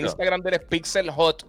Instagram de él es Pixel Hot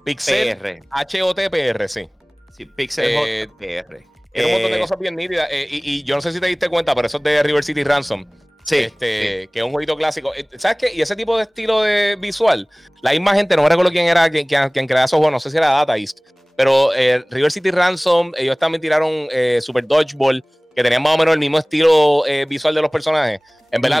Pixel PR. H-O-T-P-R, sí. Sí, Pixel eh, PR. Tiene un montón de eh, cosas bien nítidas. Eh, y, yo no sé si te diste cuenta, pero eso es de River City Ransom. Sí, este, Que es un jueguito clásico. ¿Sabes qué? Y ese tipo de estilo de visual, la misma gente, no me recuerdo quién era quien, quien, quien creaba esos juegos, no sé si era Data East. Pero River City Ransom, ellos también tiraron Super Dodgeball, que tenía más o menos el mismo estilo visual de los personajes. En verdad,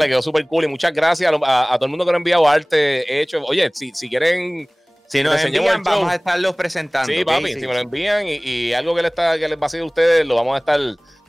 le quedó súper cool. Y muchas gracias a, a, todo el mundo que lo ha enviado arte hecho. Oye, si, si quieren si nos envían, vamos a estarlos presentando. Sí, papi, si me lo envían y, algo que les, está, que les va a decir a ustedes, lo vamos a estar,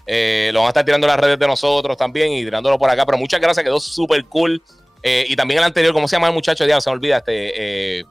eh, lo vamos a estar tirando en las redes de nosotros también y tirándolo por acá. Pero muchas gracias, quedó súper cool. Eh, y también el anterior, ¿cómo se llama el muchacho? Ya se me olvida, este. Eh,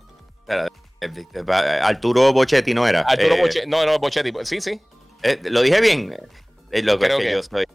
Arturo Bochetti no era. Arturo Bochetti, no, no, Bochetti, sí, sí. lo dije bien. lo que, que, yo soy.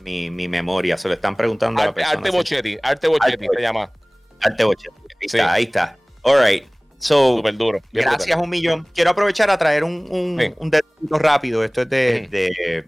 mi, mi, memoria, se lo están preguntando a la persona. Arte Bochetti, Arte Bochetti se llama. Arte Bochetti, ahí está, ahí está. All right. So, duro. Gracias un millón. Quiero aprovechar a traer un, un, rápido. Esto es de,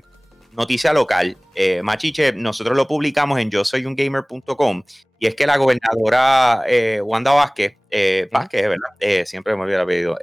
noticia local. Eh, Machiche, nosotros lo publicamos en yo soy un gamer.com y es que la gobernadora eh, Wanda Vázquez, eh, Vázquez, ¿verdad? Eh, siempre me olvido el apellido.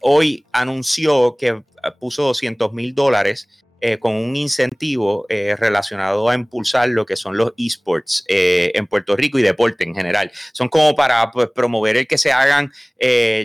hoy anunció que puso 200 mil dólares eh, con un incentivo eh, relacionado a impulsar lo que son los esports eh, en Puerto Rico y deporte en general. Son como para pues, promover el que se hagan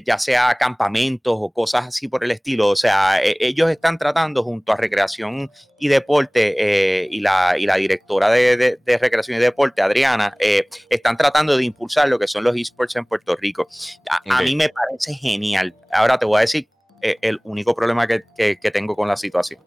ya sea campamentos o cosas así por el estilo. O sea, e, ellos están tratando junto a Recreación y Deporte y, la, y la directora de, Recreación y Deporte, Adriana, están tratando de impulsar lo que son los esports en Puerto Rico. A, mí me parece genial. Ahora te voy a decir el único problema que tengo con la situación.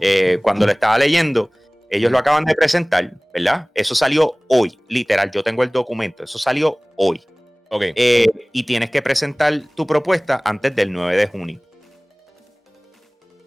Eh, cuando lo estaba leyendo, ellos lo acaban de presentar, ¿verdad? Eso salió hoy, literal, yo tengo el documento, eso salió hoy. Ok. Eh, y tienes que presentar tu propuesta antes del 9 de junio.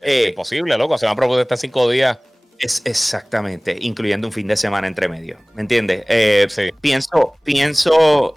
es imposible, loco, se van a proponer cinco días. Es exactamente, incluyendo un fin de semana entre medio. ¿Me entiendes? Eh, sí. Pienso, pienso,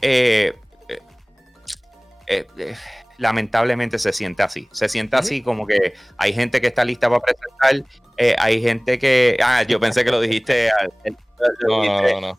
lamentablemente se siente así. Se siente así como que hay gente que está lista para presentar, eh, hay gente que... Ah, yo pensé que lo dijiste... no, no, no,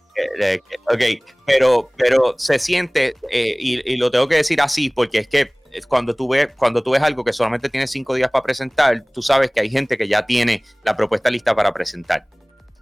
ok, pero, pero se siente, eh, y, lo tengo que decir así, porque es que cuando tú, ves, cuando tú ves algo que solamente tiene cinco días para presentar, tú sabes que hay gente que ya tiene la propuesta lista para presentar.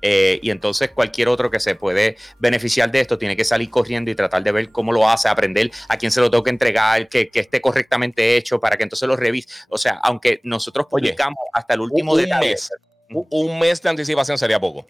Eh, y entonces cualquier otro que se puede beneficiar de esto tiene que salir corriendo y tratar de ver cómo lo hace, aprender a quién se lo tengo que entregar, que, esté correctamente hecho para que entonces lo revise. O sea, aunque nosotros publicamos hasta el último un detalle. Mes, un mes de anticipación sería poco.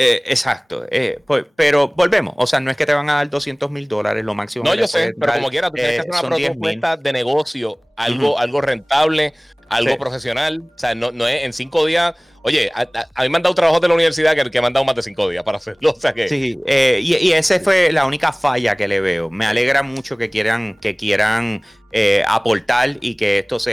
Eh, exacto, eh, pues, pero volvemos, o sea, no es que te van a dar 200 mil dólares, lo máximo. No, yo sé, pero como quiera, tú tienes que hacer una propuesta de negocio, algo, algo rentable, algo profesional, o sea, no, no es en cinco días, Oye, a, mí me han dado trabajos de la universidad que, que me han dado más de cinco días para hacerlo. O sea que... Sí, eh, y, y esa fue la única falla que le veo. Me alegra mucho que quieran, que quieran eh, aportar y que esto se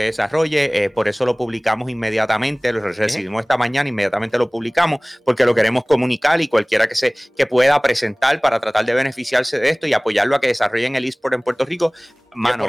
desarrolle. Eh, por eso lo publicamos inmediatamente, lo recibimos esta mañana, inmediatamente lo publicamos, porque lo queremos comunicar y cualquiera que, se, que pueda presentar para tratar de beneficiarse de esto y apoyarlo a que desarrollen el eSport en Puerto Rico, mano,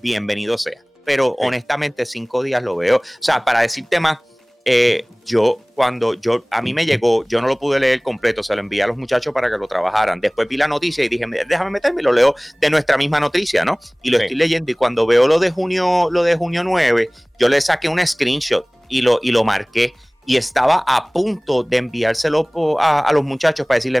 bienvenido sea. Pero honestamente, cinco días lo veo. O sea, para decirte más eh, yo cuando yo a mí me llegó, yo no lo pude leer completo, se lo envié a los muchachos para que lo trabajaran. Después vi la noticia y dije, déjame meterme, lo leo de nuestra misma noticia, ¿no? Y lo estoy leyendo y cuando veo lo de junio, lo de junio 9, yo le saqué un screenshot y lo, y lo marqué y estaba a punto de enviárselo a, los muchachos para decirle,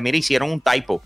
mire, hicieron un typo.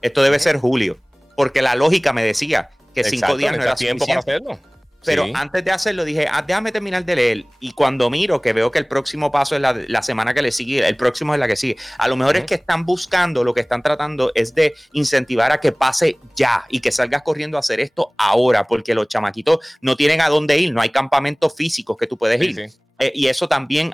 Esto debe ser julio, porque la lógica me decía que cinco días no era tiempo para hacerlo. Pero antes de hacerlo dije, ah, déjame terminar de leer. Y cuando miro que veo que el próximo paso es la, semana que le sigue, el próximo es la que sigue. A lo mejor es que están buscando, lo que están tratando es de incentivar a que pase ya y que salgas corriendo a hacer esto ahora, porque los chamaquitos no tienen a dónde ir, no hay campamentos físicos que tú puedes ir. Eh, y eso también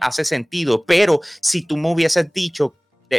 hace sentido. Pero si tú me hubieses dicho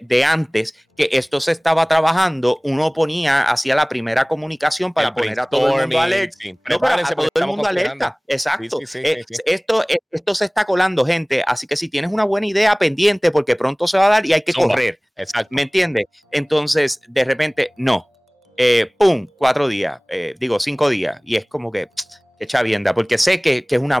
de, antes, que esto se estaba trabajando, uno ponía, hacía la primera comunicación para poner a todo el mundo alerta. no, para todo el mundo alerta. Exacto. Eh, esto, eh, esto se está colando, gente. Así que si tienes una buena idea pendiente, porque pronto se va a dar y hay que correr. Exacto. ¿Me entiendes? Entonces, de repente, no. Eh, ¡Pum! Cuatro días. digo, cinco días. Y es como que que chavienda, porque sé que, es una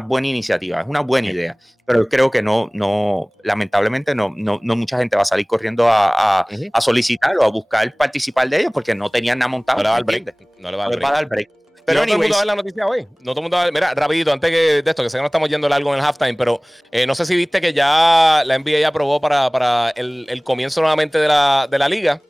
buena iniciativa, es una buena idea, pero creo que no, no, lamentablemente no, no, mucha gente va a salir corriendo a, a, a solicitar o a buscar participar de ellos porque no tenían nada montado. No le va a dar break. No le va a dar break. Pero no todo el mundo va a ver la noticia hoy. No todo el mundo va a ver. Mira, rapidito, antes que de esto, que sé que no estamos yendo largo en el halftime, pero eh, no sé si viste que ya la NBA ya aprobó para, para el, el, comienzo nuevamente de la, de la liga.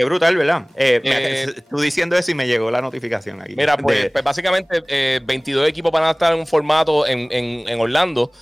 Qué brutal, ¿verdad? Eh, eh, tú diciendo eso y me llegó la notificación aquí. Mira, pues, pues básicamente 22 eh, equipos van a estar en un formato en, Orlando.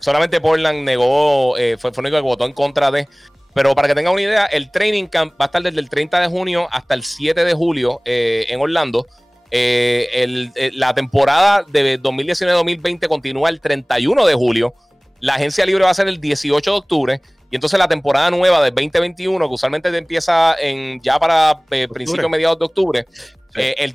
solamente Portland negó, fue, fue el único que votó en contra de. Pero para que tengan una idea, el training camp va a estar desde el 30 de junio hasta el 7 de julio en Orlando. la temporada de 2019-2020 continúa el 31 de julio. La agencia libre va a ser el 18 de octubre y entonces la temporada nueva del 2021, que usualmente empieza en ya para eh, principios mediados de octubre, eh, el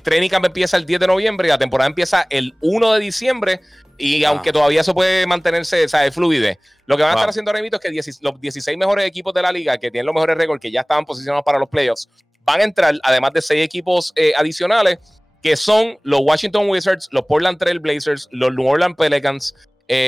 training camp empieza el 10 de noviembre y la temporada empieza el 1 de diciembre. Y aunque todavía eso puede mantenerse, o sea, es fluide. Lo que van a estar haciendo ahora mismo es que los 16 mejores equipos de la liga, que tienen los mejores récords, que ya estaban posicionados para los playoffs, van a entrar, además de seis equipos eh, adicionales, que son los Washington Wizards, los Portland Trail Blazers, los New Orleans Pelicans,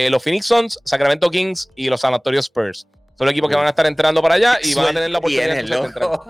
los Phoenix Suns, Sacramento Kings y los San Antonio Spurs. Son los equipos que van a estar entrando para allá y van a tener la oportunidad de entrar.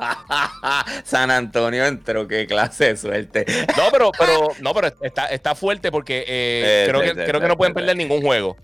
San Antonio entró, qué clase de suerte. No, pero, pero, no, pero está, está fuerte porque eh, creo, que, creo que no pueden perder ningún juego.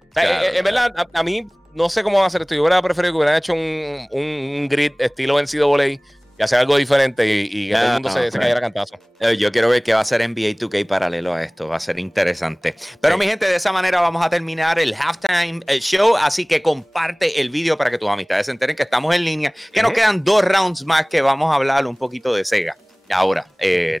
Eh, eh, en verdad, a, mí no sé cómo va a ser esto. Yo hubiera preferido que hubieran hecho un, un, grid estilo vencido volei y hacer algo diferente y, que todo el mundo se, se, cayera cantazo. Eh, yo quiero ver qué va a ser NBA 2K paralelo a esto. Va a ser interesante. Pero mi gente, de esa manera vamos a terminar el halftime show. Así que comparte el video para que tus amistades se enteren que estamos en línea. Que nos quedan dos rounds más que vamos a hablar un poquito de Sega. Ahora, eh,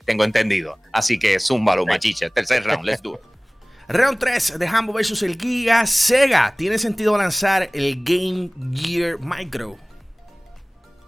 tengo entendido. Así que zúmbalo, machiche. Tercer round, let's do it. Round 3 de Hambo versus el Giga. Sega. ¿Tiene sentido lanzar el Game Gear Micro?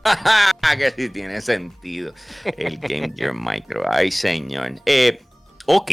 que sí tiene sentido. El Game Gear Micro. Ay, señor. Eh, ok.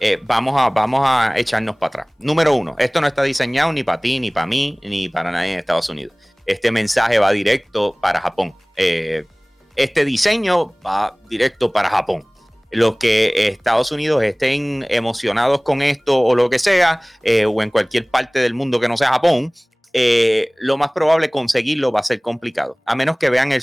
Eh, vamos, a, vamos a echarnos para atrás. Número uno, esto no está diseñado ni para ti, ni para mí, ni para nadie en Estados Unidos. Este mensaje va directo para Japón. Eh, este diseño va directo para Japón. Los que Estados Unidos estén emocionados con esto o lo que sea, o en cualquier parte del mundo que no sea Japón, eh, lo más probable conseguirlo va a ser complicado, a menos que vean el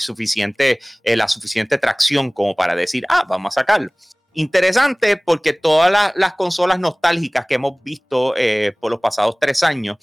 suficiente, eh, la suficiente tracción como para decir, ah, vamos a sacarlo. Interesante porque todas las consolas nostálgicas que hemos visto eh, por los pasados tres años,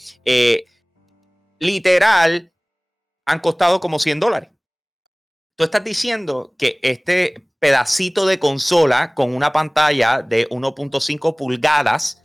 literal, han costado como 100 dólares. Tú estás diciendo que este pedacito de consola con una pantalla de 1.5 pulgadas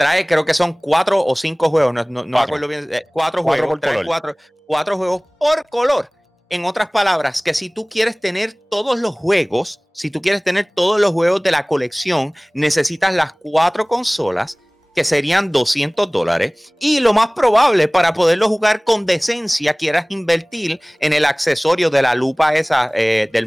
trae, creo que son cuatro o cinco juegos, no, me acuerdo bien, eh, cuatro, juegos, trae cuatro, cuatro juegos por color. En otras palabras, que si tú quieres tener todos los juegos, si tú quieres tener todos los juegos de la colección, necesitas las cuatro consolas que serían 200 dólares. Y lo más probable, para poderlo jugar con decencia, quieras invertir en el accesorio de la lupa esa eh, del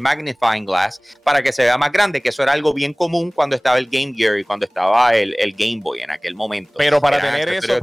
magnifying glass para que se vea más grande, que eso era algo bien común cuando estaba el Game Gear y cuando estaba el, Game Boy en aquel momento. Pero para tener eso,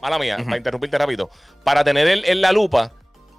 mala mía, para interrumpirte rápido, para tener el, la lupa,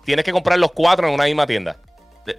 tienes que comprar los cuatro en una misma tienda.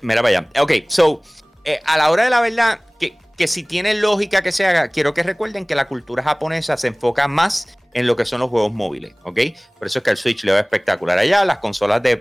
Mira, vaya. Ok, so, eh, a la hora de la verdad, que que si tiene lógica que se haga, quiero que recuerden que la cultura japonesa se enfoca más en lo que son los juegos móviles, ¿ok? Por eso es que el Switch le va espectacular allá, las consolas de,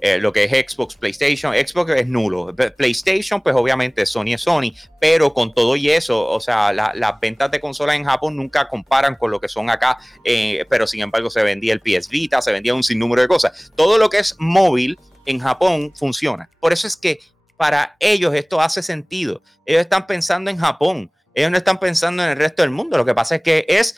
eh, lo que es Xbox, PlayStation, Xbox es nulo, PlayStation pues obviamente Sony es Sony, pero con todo y eso, o sea, las ventas de consolas en Japón nunca comparan con lo que son acá, eh, pero sin embargo se vendía el PS Vita, se vendía un sinnúmero de cosas, todo lo que es móvil en Japón funciona. Por eso es que para ellos esto hace sentido. Ellos están pensando en Japón. Ellos no están pensando en el resto del mundo. Lo que pasa es que es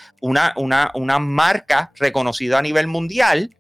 una, una, una marca reconocida a nivel mundial.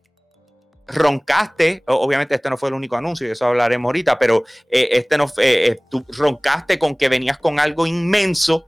Roncaste, obviamente este no fue el único anuncio, y eso hablaremos ahorita, pero eh, este no, eh, eh, tú roncaste con que venías con algo inmenso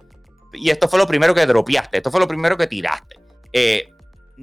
y esto fue lo primero que dropeaste, esto fue lo primero que tiraste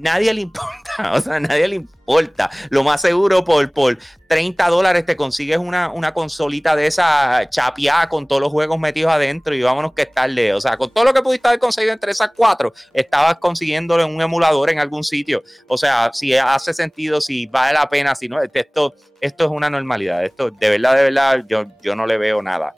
nadie le importa, o sea, nadie le importa. Lo más seguro, por, por 30 dólares te consigues una, una consolita de esa chapiá con todos los juegos metidos adentro y vámonos que es tarde. O sea, con todo lo que pudiste haber conseguido entre esas cuatro, estabas consiguiéndolo en un emulador en algún sitio. O sea, si hace sentido, si vale la pena, si no, esto, esto es una normalidad. Esto, de verdad, de verdad, yo, yo no le veo nada.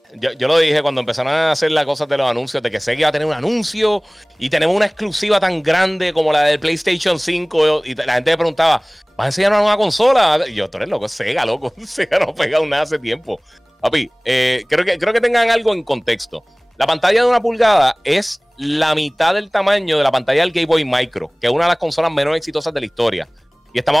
Yo, lo dije cuando empezaron a hacer las cosas de los anuncios, de que Sega iba a tener un anuncio y tenemos una exclusiva tan grande como la del PlayStation 5. Y la gente me preguntaba, ¿vas a enseñar una nueva consola? Y yo, tú eres loco, Sega, loco. Sega no ha pegado nada hace tiempo. Papi, eh, creo, que, creo que tengan algo en contexto. La pantalla de una pulgada es la mitad del tamaño de la pantalla del Game Boy Micro, que es una de las consolas menos exitosas de la historia. Y estamos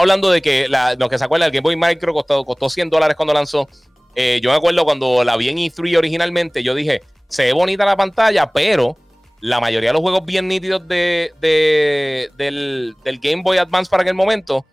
hablando de que lo que se acuerda, el Game Boy Micro costó, costó 100 dólares cuando lanzó. Eh, yo me acuerdo cuando la vi en E3 originalmente, yo dije, se ve bonita la pantalla, pero la mayoría de los juegos bien nítidos de, del, Game Boy Advance para aquel momento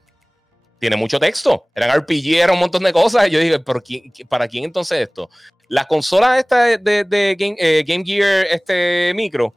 tiene mucho texto. Eran RPG, eran un montón de cosas. Y yo dije, ¿pero ¿para quién entonces esto? La consola esta de, Game, eh, Game, Gear este micro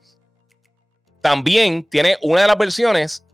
también tiene una de las versiones,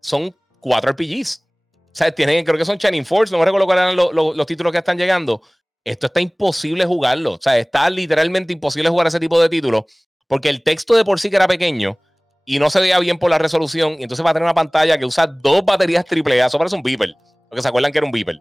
son cuatro RPGs. O sea, tienen, creo que son Shining Force, no me recuerdo cuáles eran los títulos que están llegando, esto está imposible jugarlo. O sea, está literalmente imposible jugar ese tipo de títulos porque el texto de por sí que era pequeño y no se veía bien por la resolución. Y entonces va a tener una pantalla que usa dos baterías AAA. Eso parece un Beeper. Porque se acuerdan que era un Beeper.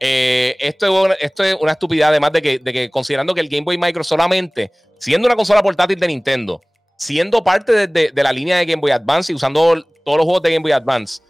Eh, esto, es, esto es una estupidez, además de que, de que considerando que el Game Boy Micro solamente, siendo una consola portátil de Nintendo, siendo parte de, de, la línea de Game Boy Advance y usando todos los juegos de Game Boy Advance,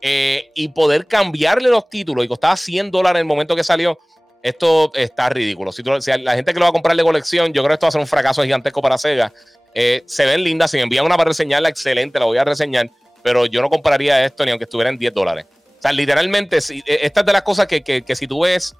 eh, y poder cambiarle los títulos y costaba 100 dólares en el momento que salió, esto está ridículo. Si, la gente que lo va a comprar de colección, yo creo que esto va a ser un fracaso gigantesco para Sega. Eh, se ven lindas, si me envían una para reseñarla, excelente, la voy a reseñar, pero yo no compraría esto ni aunque estuviera en 10 dólares. O sea, literalmente, e, esta es de las cosas que, si tú ves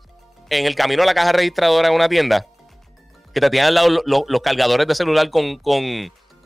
en el camino a la caja registradora en una tienda, que te tienen al lado los cargadores de celular con,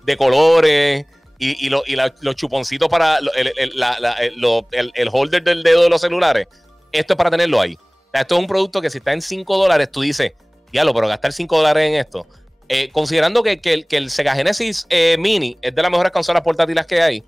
de colores y, los chuponcitos para el, el holder del dedo de los celulares, esto es para tenerlo ahí esto es un producto que si está en 5 dólares, tú dices, diablo, pero gastar 5 dólares en esto. Eh, considerando que, el, Sega Genesis eh, Mini es de las mejores consolas portátiles que hay,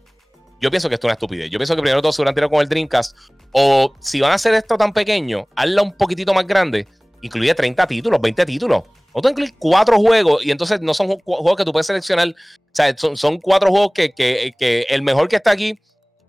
yo pienso que esto es una estupidez. Yo pienso que primero todo se hubieran tirado con el Dreamcast. O si van a hacer esto tan pequeño, hazla un poquitito más grande. Incluye 30 títulos, 20 títulos. O tú incluyes 4 juegos y entonces no son juegos que tú puedes seleccionar. O sea, son, son 4 juegos que, que, el mejor que está aquí,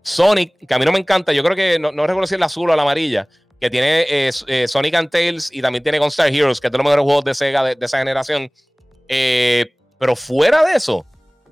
Sonic, que a mí no me encanta. Yo creo que no, no recuerdo si es el azul o la amarilla que tiene eh, eh, Sonic and Tails y también tiene Gunstar Heroes, que es de los mejores juegos de Sega de, esa generación. Eh, pero fuera de eso,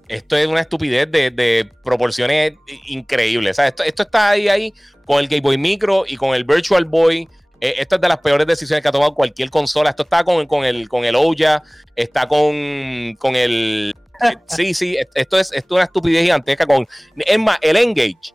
esto es una estupidez de, proporciones increíbles. esto, está ahí, ahí con el Game Boy Micro y con el Virtual Boy. esto es de las peores decisiones que ha tomado cualquier consola. Esto está con, con el, con el Ouya, está con, con el. sí, sí, esto es, esto es una estupidez gigantesca. Con, es más, el Engage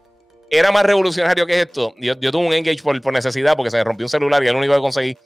era más revolucionario que esto. Yo, tuve un Engage por, por, necesidad porque se me rompió un celular y era lo único que conseguí.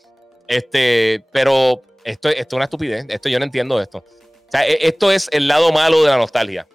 Este, pero esto, esto es una estupidez. Esto yo no entiendo esto. O sea, e, esto es el lado malo de la nostalgia.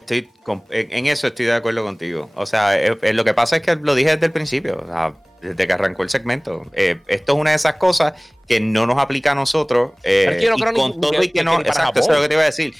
Estoy en eso estoy de acuerdo contigo. O sea, eh, eh, lo que pasa es que lo dije desde el principio, o sea, desde que arrancó el segmento. Eh, esto es una de esas cosas que no nos aplica a nosotros. y con todo y que no. Exacto, eso es lo que te iba a decir.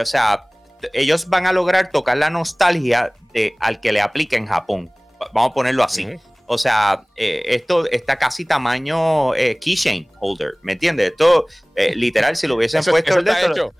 o sea, ellos van a lograr tocar la nostalgia de, al que le aplica en Japón. Vamos a ponerlo así. O sea, eh, esto está casi tamaño eh, keychain holder, ¿me entiendes? Esto, eh, literal, si lo hubiesen puesto... Eso está, hecho,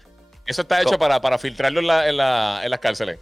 eso está hecho para, para filtrarlo en, la, en, la, en las cárceles.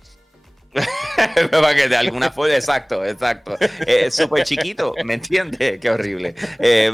Para que de alguna forma, exacto, exacto. Es súper chiquito, ¿me entiendes? Qué horrible. Eh,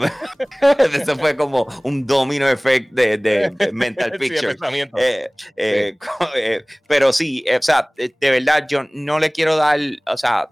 eso fue como un domino effect de, mental picture. Eh, eh, pero sí, o sea, de, verdad, yo no le quiero dar, o sea,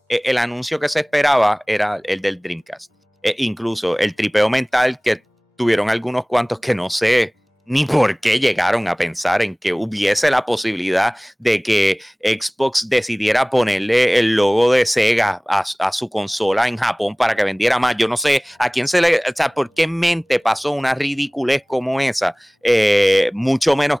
e, el anuncio que se esperaba era el del Dreamcast. incluso el tripeo mental que tuvieron algunos cuantos que no sé ni por qué llegaron a pensar en que hubiese la posibilidad de que Xbox decidiera ponerle el logo de Sega a, su consola en Japón para que vendiera más. Yo no sé a quién se le, o sea, por qué mente pasó una ridiculez como esa, eh, mucho menos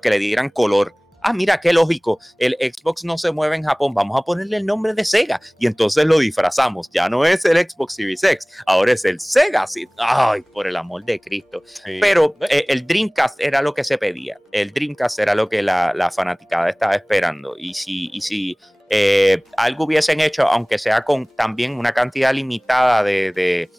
que le dieran color ah, mira, qué lógico, el Xbox no se mueve en Japón, vamos a ponerle el nombre de Sega y entonces lo disfrazamos. Ya no es el Xbox Series X, ahora es el Sega. Ay, por el amor de Cristo. Pero eh, el Dreamcast era lo que se pedía. El Dreamcast era lo que la, la fanaticada estaba esperando. Y si, y si eh, algo hubiesen hecho, aunque sea con también una cantidad limitada de,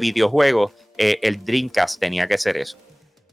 videojuegos, eh, el Dreamcast tenía que ser eso.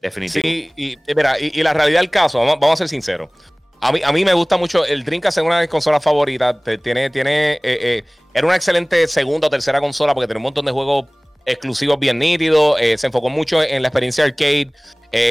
Definitivamente. Sí, y, y, la realidad del caso, vamos, a ser sinceros. A mí, a mí, me gusta mucho el Dreamcast, es una de mis consolas favoritas. Tiene, tiene, eh, era una excelente segunda o tercera consola porque tiene un montón de juegos exclusivos bien nítidos. se enfocó mucho en la experiencia arcade.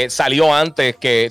salió antes que.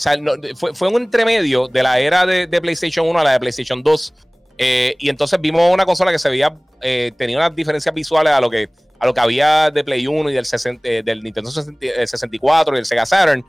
fue, fue, un entremedio de la era de, de, PlayStation 1 a la de PlayStation 2. Eh, y entonces vimos una consola que se veía, eh, tenía unas diferencias visuales a lo que, a lo que había de Play 1 y del, eh, del Nintendo 64 y el Sega Saturn.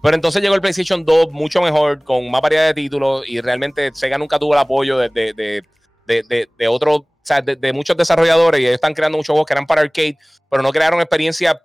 Pero entonces llegó el PlayStation 2 mucho mejor, con más variedad de títulos y realmente Sega nunca tuvo el apoyo de, de, de, de otros, o sea, de, muchos desarrolladores y ellos están creando muchos juegos que eran para arcade, pero no crearon experiencias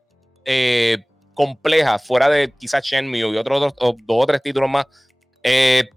complejas fuera de quizás Shenmue y otros dos o tres títulos más. Eh,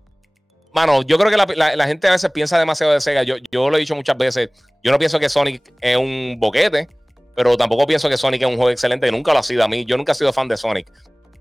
mano, yo creo que la, gente a veces piensa demasiado de Sega. Yo, yo lo he dicho muchas veces. Yo no pienso que Sonic es un boquete, pero tampoco pienso que Sonic es un juego excelente. Nunca lo ha sido a mí. Yo nunca he sido fan de Sonic.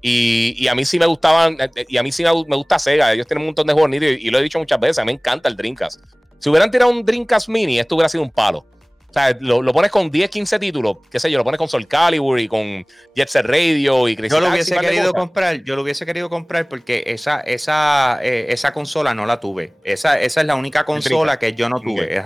Y, a mí sí me gustaban, y a mí sí me, gusta Sega. Ellos tienen un montón de juegos y, y, lo he dicho muchas veces. A mí me encanta el Dreamcast. Si hubieran tirado un Dreamcast Mini, esto hubiera sido un palo. O sea, lo, pones con 10, 15 títulos, qué sé yo, lo pones con Soul Calibur y con Jet Set Radio y Yo lo hubiese querido comprar, yo lo hubiese querido comprar porque esa, esa, eh, esa consola no la tuve. Esa, esa es la única consola que yo no tuve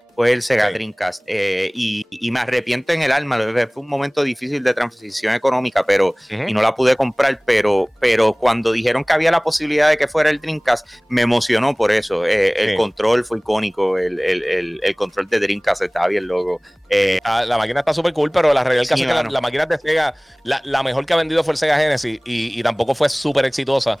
fue el Sega Dreamcast. Eh, y, me arrepiento en el alma. Fue un momento difícil de transición económica, pero y no la pude comprar. Pero, pero cuando dijeron que había la posibilidad de que fuera el Dreamcast, me emocionó por eso. Eh, el control fue icónico. El, control de Dreamcast estaba bien loco. Eh, ah, la, máquina está súper cool, pero la realidad es que la, máquina de Sega, la, mejor que ha vendido fue el Sega Genesis y, tampoco fue súper exitosa.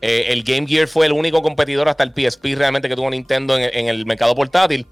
el Game Gear fue el único competidor hasta el PSP realmente que tuvo Nintendo en el mercado portátil.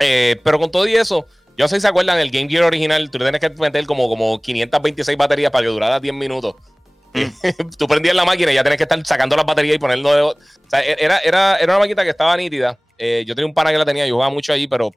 Eh, pero con todo y eso, yo no sé si se acuerdan, el Game Gear original, tú tienes que meter como, como 526 baterías para que durara 10 minutos. Mm. tú prendías la máquina y ya tienes que estar sacando las baterías y ponerlo de. O sea, e-, era, era, era una máquina que estaba nítida. Eh, yo tenía un pana que la tenía, yo jugaba mucho allí, pero,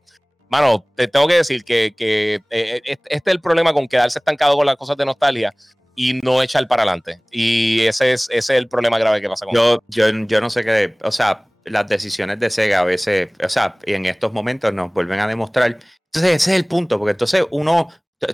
mano, te tengo que decir que, que eh, este, este es el problema con quedarse estancado con las cosas de nostalgia y no echar para adelante. Y ese es, ese es el problema grave que pasa con yo, yo, yo no sé qué, o sea, las decisiones de Sega a veces, o sea, y en estos momentos nos vuelven a demostrar. Entonces, ese es el punto, porque entonces uno,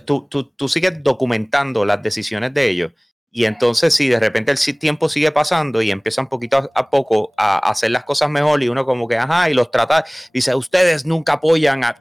tú, tú, tú sigues documentando las decisiones de ellos. Y entonces, si de repente el tiempo sigue pasando y empiezan poquito a, poco a, hacer las cosas mejor, y uno como que, ajá, y los trata, dice, ustedes nunca apoyan a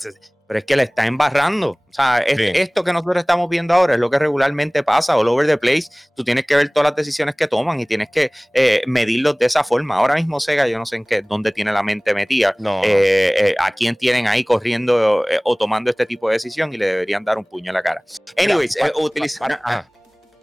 pero es que le está embarrando. O sea, esto que nosotros estamos viendo ahora es lo que regularmente pasa, all over the place. Tú tienes que ver todas las decisiones que toman y tienes que eh, medirlos de esa forma. Ahora mismo Sega, yo no sé en qué, dónde tiene la mente metida, no. Eh, eh, a quién tienen ahí corriendo o tomando este tipo de decisión y le deberían dar un puño en la cara. Anyways, utilizar...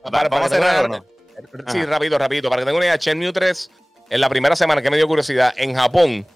vamos a cerrar. No? Sí, rápido, rápido. Para que tengan una idea, Shenmue 3, en la primera semana que me dio curiosidad, en Japón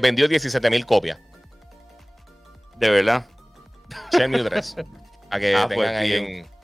vendió 17 mil copias. De verdad. Shenmue 3. A que ah, pues tengan ahí en.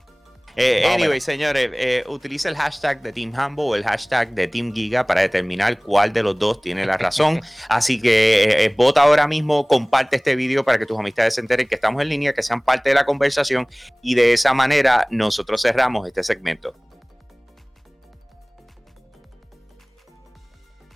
Eh, anyway, señores, eh, utiliza el hashtag de Team Humble o el hashtag de Team Giga para determinar cuál de los dos tiene la razón. Así que eh, vota ahora mismo, comparte este video para que tus amistades se enteren que estamos en línea, que sean parte de la conversación y de esa manera nosotros cerramos este segmento.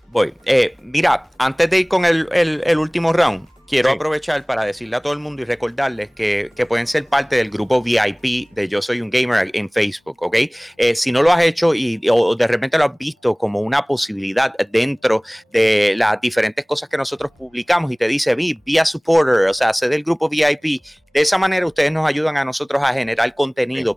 Voy. mira, antes de ir con el último round, quiero aprovechar para decirle a todo el mundo y recordarles que, pueden ser parte del grupo VIP de Yo Soy un Gamer en Facebook, ¿ok? Eh, si no lo has hecho y o de repente lo has visto como una posibilidad dentro de las diferentes cosas que nosotros publicamos y te dice, vi, vía supporter, o sea, sé del grupo VIP, de esa manera ustedes nos ayudan a nosotros a generar contenido,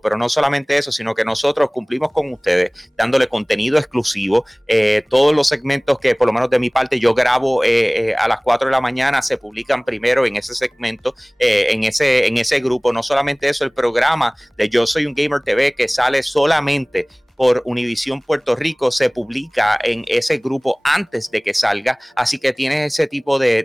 pero no solamente eso, sino que nosotros cumplimos con ustedes dándole contenido exclusivo. Eh, todos los segmentos que por lo menos de mi parte yo grabo eh, a las 4 de la mañana se publican primero en ese segmento, eh, en, ese, en ese grupo. No solamente eso, el programa de Yo Soy un Gamer TV que sale solamente por Univision Puerto Rico se publica en ese grupo antes de que salga, así que tienes ese tipo de,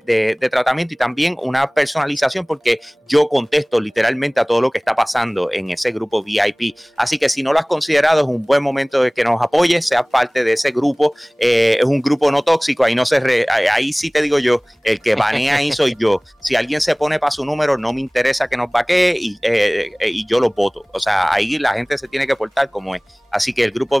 de, tratamiento y también una personalización porque yo contesto literalmente a todo lo que está pasando en ese grupo VIP. Así que si no lo has considerado, es un buen momento de que nos apoyes, seas parte de ese grupo. Eh, es un grupo no tóxico, ahí no se ahí sí te digo yo, el que banea ahí soy yo. Si alguien se pone para su número, no me interesa que nos vaquee y, eh, eh, y yo lo voto. O sea, ahí la gente se tiene que portar como es. Así que el grupo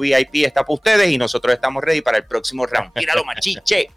VIP está para ustedes y nosotros estamos ready para el próximo round. Míralo, machiche.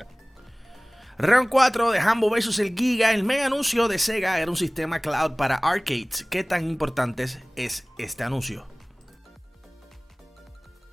Round 4 de Hambo vs el Giga. El mega anuncio de Sega era un sistema cloud para arcades. ¿Qué tan importante es este anuncio?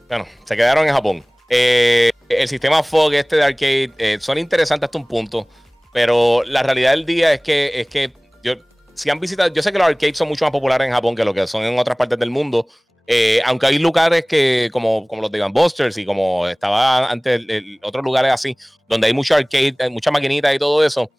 Bueno, se quedaron en Japón. Eh, el sistema FOG este de arcade eh, son interesantes hasta un punto, pero la realidad del día es que, es que yo, si han visitado, yo sé que los arcades son mucho más populares en Japón que lo que son en otras partes del mundo, eh, aunque hay lugares que, como, como los de Van Busters y como estaba antes, otros lugares así, donde hay mucho arcade, mucha maquinita y todo eso,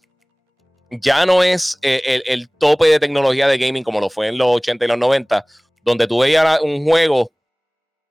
ya no es el, el, tope de tecnología de gaming como lo fue en los 80 y los 90, donde tú veías un juego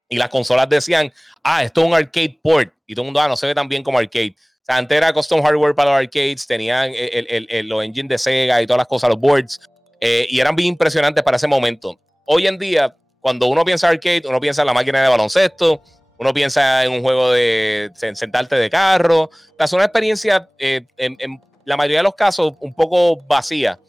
y las consolas decían, ah, esto es un arcade port. Y todo el mundo, ah, no se ve tan bien como arcade. O sea, antes era custom hardware para los arcades, tenían el, el, los engines de Sega y todas las cosas, los boards, eh, y eran bien impresionantes para ese momento. Hoy en día, cuando uno piensa arcade, uno piensa en la máquina de baloncesto, uno piensa en un juego de sentarte de carro. O sea, es una experiencia, eh, en, la mayoría de los casos, un poco vacía.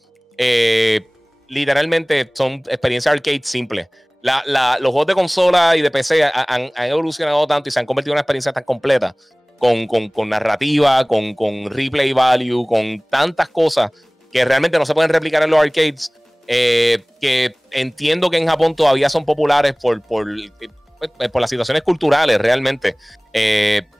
Eh, literalmente son experiencias arcade simples los juegos de consola y de PC han, evolucionado tanto y se han convertido en una experiencia tan completa, con, narrativa, con, replay value, con tantas cosas que realmente no se pueden replicar en los arcades, eh, que entiendo que en Japón todavía son populares por, por, eh, por las situaciones culturales realmente. Eh,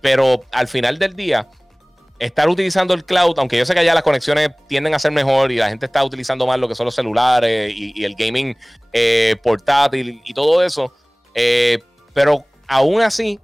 pero al final del día, estar utilizando el cloud, aunque yo sé que allá las conexiones tienden a ser mejor y la gente está utilizando más lo que son los celulares y, el gaming portátil y todo eso, pero aún así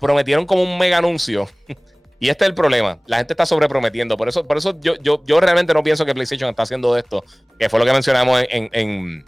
prometieron como un mega anuncio. y este es el problema, la gente está sobreprometiendo, por eso, por eso yo, yo, yo realmente no pienso que PlayStation está haciendo esto, que fue lo que mencionamos en, en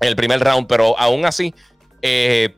el primer round, pero aún así... Eh,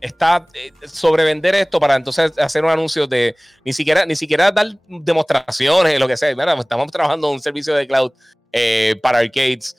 está eh, sobrevender esto para entonces hacer un anuncio de ni siquiera, ni siquiera dar demostraciones, lo que sea. Estamos trabajando en un servicio de cloud eh, para arcades.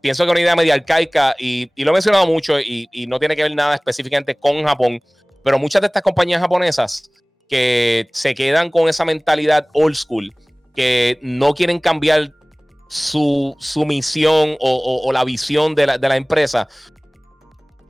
Pienso que es una idea media arcaica y, lo he mencionado mucho y, no tiene que ver nada específicamente con Japón, pero muchas de estas compañías japonesas que se quedan con esa mentalidad old school, que no quieren cambiar su, misión o, la visión de la, de la empresa,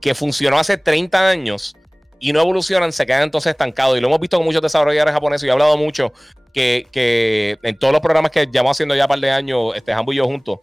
que funcionó hace 30 años y no evolucionan, se quedan entonces estancados. Y lo hemos visto con muchos desarrolladores japoneses. Y he hablado mucho que, en todos los programas que llevamos haciendo ya un par de años, este Jambo y yo juntos,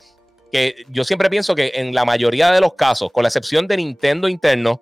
que yo siempre pienso que en la mayoría de los casos, con la excepción de Nintendo interno,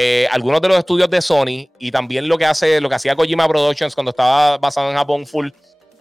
eh, algunos de los estudios de Sony y también lo que hace, lo que hacía Kojima Productions cuando estaba basado en Japón full,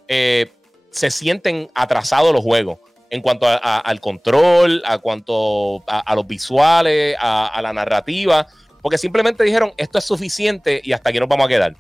eh, se sienten atrasados los juegos en cuanto al control, a cuanto a, los visuales, a, la narrativa, porque simplemente dijeron esto es suficiente y hasta aquí nos vamos a quedar.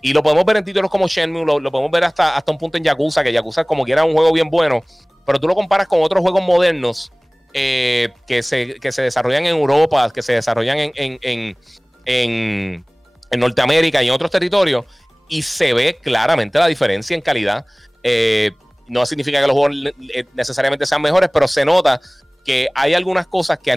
Y lo podemos ver en títulos como Shenmue, lo, podemos ver hasta, hasta un punto en Yakuza, que Yakuza como que era un juego bien bueno, pero tú lo comparas con otros juegos modernos eh, que, se, se desarrollan en Europa, que se desarrollan en, en, en, en Norteamérica y en otros territorios, y se ve claramente la diferencia en calidad. Eh, no significa que los juegos eh, necesariamente sean mejores, pero se nota que hay algunas cosas que a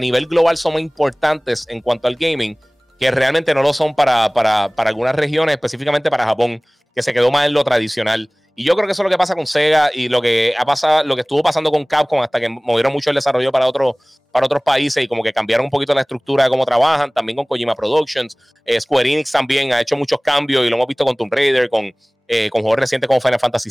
nivel global son muy importantes en cuanto al gaming, que realmente no lo son para, para, para algunas regiones, específicamente para Japón, que se quedó más en lo tradicional. Y yo creo que eso es lo que pasa con Sega y lo que ha pasado, lo que estuvo pasando con Capcom hasta que movieron mucho el desarrollo para, otros para otros países y como que cambiaron un poquito la estructura de cómo trabajan, también con Kojima Productions. Eh, Square Enix también ha hecho muchos cambios y lo hemos visto con Tomb Raider, con, eh, con juegos recientes como Final Fantasy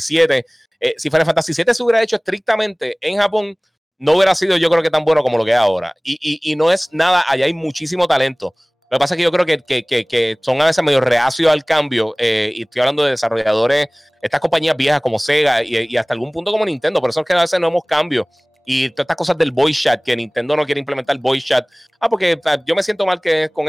VII. Eh, si Final Fantasy VII se hubiera hecho estrictamente en Japón, no hubiera sido yo creo que tan bueno como lo que es ahora. Y, y no es nada, allá hay muchísimo talento. Lo que pasa es que yo creo que, que, que, son a veces medio reacios al cambio. Eh, y estoy hablando de desarrolladores, estas compañías viejas como Sega y, hasta algún punto como Nintendo. Por eso es que a veces no hemos cambio. Y todas estas cosas del voice chat, que Nintendo no quiere implementar voice chat. Ah, porque yo me siento mal que con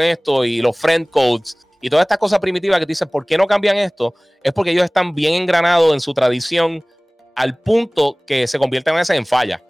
esto y los friend codes y todas estas cosas primitivas que dicen, ¿por qué no cambian esto? Es porque ellos están bien engranados en su tradición al punto que se convierten a veces en falla.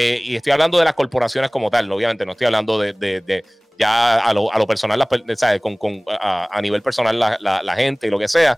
Eh, y estoy hablando de las corporaciones como tal, obviamente, no estoy hablando de, ya a lo, personal, ¿sabes? Con, a, nivel personal la, gente y lo que sea.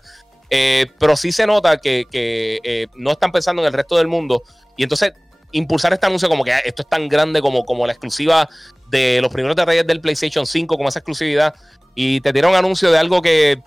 Eh, pero sí se nota que, que no están pensando en el resto del mundo. Y entonces impulsar este anuncio como que ah, esto es tan grande como, como la exclusiva de los primeros de Reyes del PlayStation 5, como esa exclusividad, y te un anuncio de algo que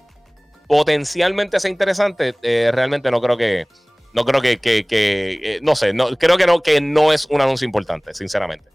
potencialmente sea interesante, eh, realmente no creo que, no creo que, eh, no sé, no, creo que no, que no es un anuncio importante, sinceramente.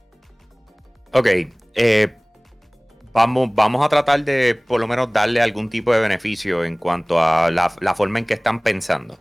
Ok, eh, vamos, vamos a tratar de por lo menos darle algún tipo de beneficio en cuanto a la, la forma en que están pensando.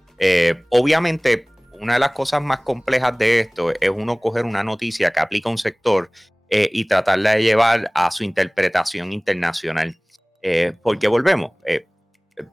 obviamente, una de las cosas más complejas de esto es uno coger una noticia que aplica a un sector eh, y tratarla de llevar a su interpretación internacional. Eh, porque volvemos, eh,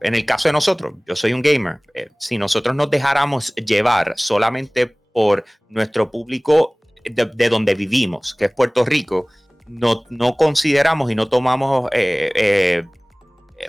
en el caso de nosotros, yo soy un gamer, si nosotros nos dejáramos llevar solamente por nuestro público de, donde vivimos, que es Puerto Rico, no, no consideramos y no tomamos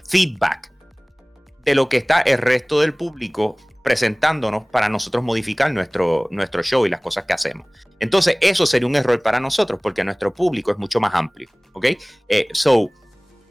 feedback de lo que está el resto del público presentándonos para nosotros modificar nuestro, nuestro show y las cosas que hacemos. Entonces, eso sería un error para nosotros porque nuestro público es mucho más amplio. ¿Ok? Eh, so,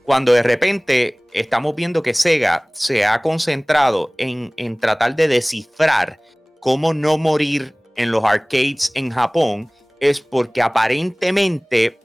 cuando de repente estamos viendo que Sega se ha concentrado en, en tratar de descifrar cómo no morir en los arcades en Japón, es porque aparentemente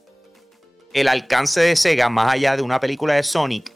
el alcance de Sega, más allá de una película de Sonic,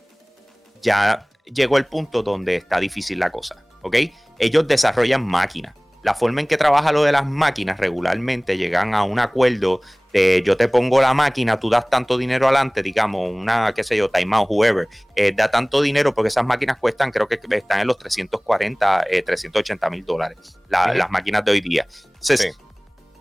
ya llegó el punto donde está difícil la cosa. ¿Ok? ellos desarrollan máquinas. La forma en que trabaja lo de las máquinas regularmente llegan a un acuerdo de yo te pongo la máquina, tú das tanto dinero adelante, digamos, una, qué sé yo, timeout, whoever, eh, da tanto dinero porque esas máquinas cuestan, creo que están en los 340, 380 eh, mil dólares, las máquinas de hoy día. Entonces,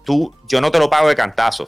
tú, yo no te lo pago de cantazo,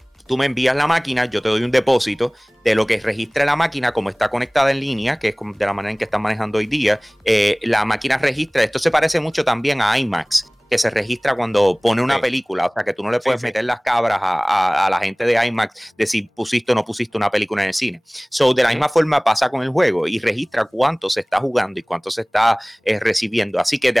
tú me envías la máquina, yo te doy un depósito de lo que registra la máquina, como está conectada en línea, que es de la manera en que están manejando hoy día. Eh, la máquina registra, esto se parece mucho también a IMAX, que se registra cuando pone una película, o sea que tú no le puedes meter las cabras a, la gente de IMAX de si pusiste o no pusiste una película en el cine. So, de la misma forma pasa con el juego y registra cuánto se está jugando y cuánto se está eh, recibiendo. Así que de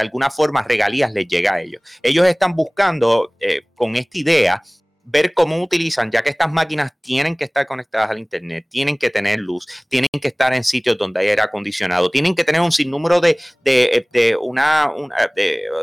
alguna forma regalías les llega a ellos. Ellos están buscando eh, con esta idea ver cómo utilizan, ya que estas máquinas tienen que estar conectadas al Internet, tienen que tener luz, tienen que estar en sitios donde hay aire acondicionado, tienen que tener un sinnúmero de, de, una,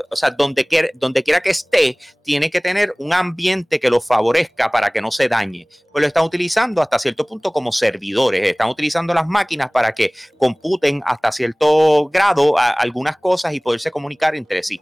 o sea, donde quiera, donde quiera que esté, tiene que tener un ambiente que lo favorezca para que no se dañe. Pues lo están utilizando hasta cierto punto como servidores, están utilizando las máquinas para que computen hasta cierto grado algunas cosas y poderse comunicar entre sí.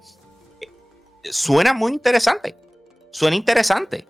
Suena muy interesante, suena interesante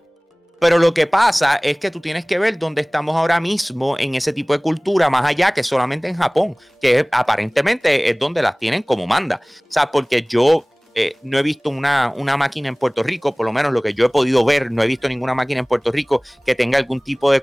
pero lo que pasa es que tú tienes que ver dónde estamos ahora mismo en ese tipo de cultura, más allá que solamente en Japón, que aparentemente es donde las tienen como manda. O sea, porque yo eh, no he visto una, una, máquina en Puerto Rico, por lo menos lo que yo he podido ver, no he visto ninguna máquina en Puerto Rico que tenga algún tipo de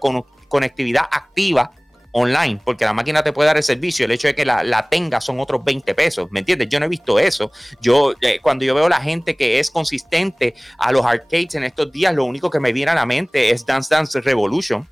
conectividad activa online, porque la máquina te puede dar el servicio, el hecho de que la, la tenga son otros 20 pesos, ¿me entiendes? Yo no he visto eso. Yo, eh, cuando yo veo la gente que es consistente a los arcades en estos días, lo único que me viene a la mente es Dance Dance Revolution.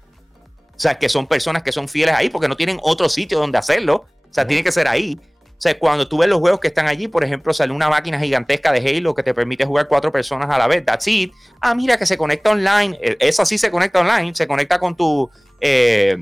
O sea, que son personas que son fieles ahí porque no tienen otro sitio donde hacerlo. O sea, tiene que ser ahí. O sea, cuando tú ves los juegos que están allí, por ejemplo, sale una máquina gigantesca de Halo que te permite jugar cuatro personas a la vez. That's it. Ah, mira que se conecta online. E, esa sí se conecta online. Se conecta con tu, eh,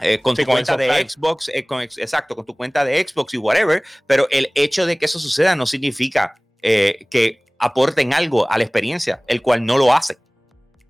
eh, con tu cuenta de Xbox, eh, exacto, con tu cuenta de Xbox y whatever, pero el hecho de que eso suceda no significa eh, que aporten algo a la experiencia, el cual no lo hace.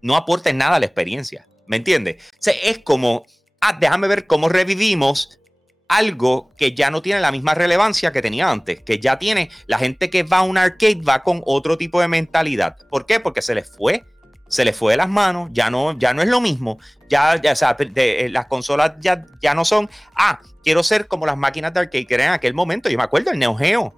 No aporten nada a la experiencia, ¿me entiendes? O es como, ah, déjame ver cómo revivimos algo que ya no tiene la misma relevancia que tenía antes, que ya tiene la gente que va a un arcade va con otro tipo de mentalidad. ¿Por qué? Porque se les fue se le fue de las manos, ya no, ya no es lo mismo, ya, ya sea, eh, las consolas ya, ya no son, ah, quiero ser como las máquinas de arcade que eran en aquel momento, yo me acuerdo, el Neo Geo,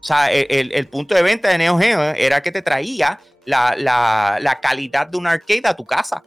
o sea, el, punto de venta de Neo Geo era que te traía la, calidad de un arcade a tu casa.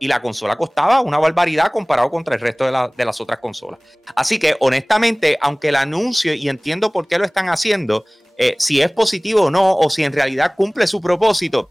Y la consola costaba una barbaridad comparado contra el resto de, las otras consolas. Así que, honestamente, aunque el anuncio, y entiendo por qué lo están haciendo, eh, si es positivo o no, o si en realidad cumple su propósito,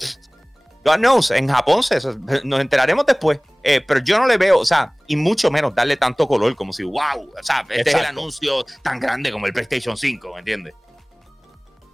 God knows, en Japón nos enteraremos después. Eh, pero yo no le veo, o sea, y mucho menos darle tanto color como si, wow, o sea, este es el anuncio tan grande como el PlayStation 5, ¿me entiendes?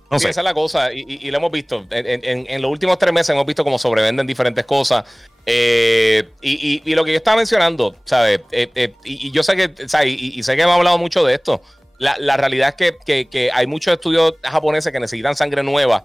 No sé. Esa es la cosa, y, lo hemos visto. En, los últimos tres meses hemos visto cómo sobrevenden diferentes cosas. Eh, y, lo que yo estaba mencionando, ¿sabes? Eh, eh, y, yo sé que, ¿sabes? Y, sé que hemos hablado mucho de esto. La, realidad es que, hay muchos estudios japoneses que necesitan sangre nueva.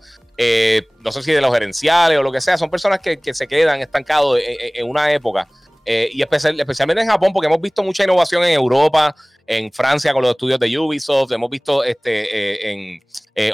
no sé si de los gerenciales o lo que sea. Son personas que, se quedan estancados en, una época. y especialmente en Japón, porque hemos visto mucha innovación en Europa, en Francia con los estudios de Ubisoft, hemos visto este, en,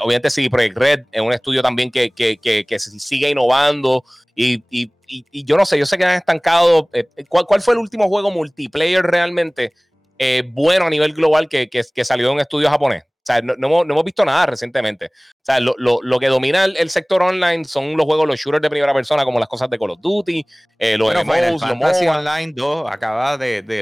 obviamente sí, Project Red, en un estudio también que, que, sigue innovando y, y, yo no sé, yo sé que han estancado. Eh, ¿cuál, ¿cuál, fue el último juego multiplayer realmente eh, bueno a nivel global que, que, salió de un estudio japonés? O sea, no, no, hemos, visto nada recientemente. Sea, lo, lo, lo que domina el, sector online son los juegos, los shooters de primera persona, como las cosas de Call of Duty, eh, los bueno, MMOs, los Fantasy Online 2 acaba de, de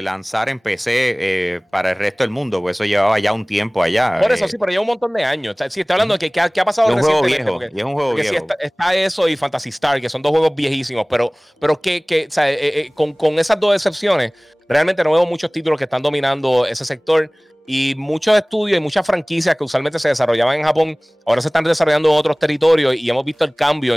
lanzar en PC eh, para el resto del mundo, pues eso llevaba ya un tiempo allá. Por eso sí, pero lleva un montón de años. O sea, sí, está hablando de que qué, ha pasado es un juego viejo, es un juego viejo. Sí, está, eso y Fantasy Star, que son dos juegos viejísimos, pero, pero que, que o sea, eh, con, con esas dos excepciones, realmente no veo muchos títulos que están dominando ese sector. Y muchos estudios y muchas franquicias que usualmente se desarrollaban en Japón, ahora se están desarrollando en otros territorios y hemos visto el cambio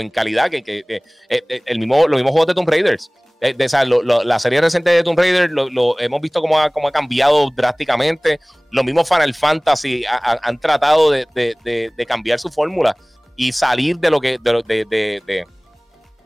en calidad que, que, eh, eh, el mismo, los mismos juegos de Tomb Raiders. Eh, de, la serie reciente de Tomb Raider lo, hemos visto cómo ha, cómo ha cambiado drásticamente. Los mismos Final Fantasy han tratado de, de, cambiar su fórmula y salir de lo que de, de,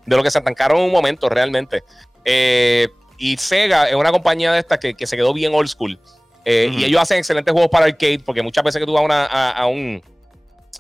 lo que se atancaron en un momento realmente. y Sega es una compañía de estas que, que se quedó bien old school. Eh, y ellos hacen excelentes juegos para arcade, porque muchas veces que tú vas a, un,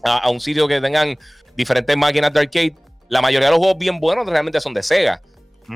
a, un sitio que tengan diferentes máquinas de arcade, la mayoría de los juegos bien buenos realmente son de Sega.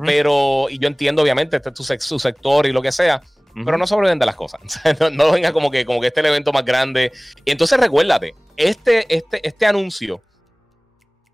Pero, y yo entiendo, obviamente, este es su, sector y lo que sea, pero no sobrevende las cosas. no, no, venga como que, como que este es el evento más grande. Y entonces recuérdate, este, este, este anuncio,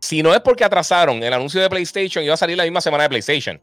si no es porque atrasaron el anuncio de PlayStation, iba a salir la misma semana de PlayStation.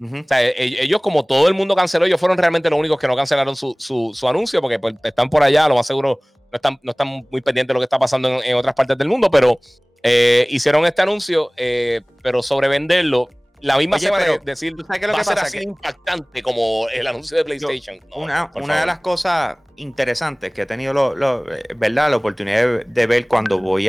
O sea, e, e, ellos, como todo el mundo canceló, ellos fueron realmente los únicos que no cancelaron su, su, anuncio, porque pues, están por allá, lo más seguro no están, no están muy pendientes de lo que está pasando en, otras partes del mundo, pero eh, hicieron este anuncio, eh, pero sobre venderlo, la misma semana de decir ¿sabes qué lo que pasa? así impactante como el anuncio de PlayStation. una, una de las cosas interesantes que he tenido lo, eh, ¿verdad? la oportunidad de, ver cuando voy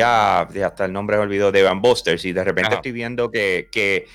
a, hasta el nombre me olvidó, de Van Busters, y de repente estoy viendo que, que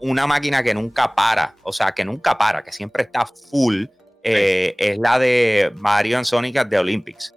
una máquina que nunca para, o sea, que nunca para, que siempre está full, eh, es la de Mario Sonic de Olympics.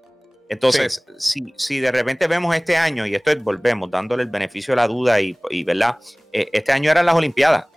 Entonces, si, de repente vemos este año, y esto es, volvemos, dándole el beneficio de la duda, y, ¿verdad? Eh, este año eran las Olimpiadas.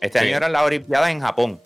Este año eran las Olimpiadas en Japón.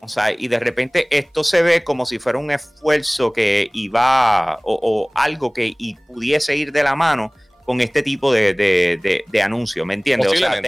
O sea, y de repente esto se ve como si fuera un esfuerzo que iba, o, algo que y pudiese ir de la mano con este tipo de, de, de, anuncio, ¿me entiendes? O sea,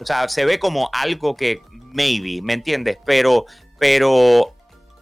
o sea, se ve como algo que maybe, ¿me entiendes? Pero, pero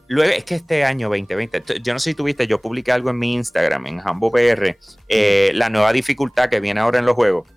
luego es que este año 2020, yo no sé si tuviste, yo publiqué algo en mi Instagram, en Hambo PR, eh, la nueva dificultad que viene ahora en los juegos.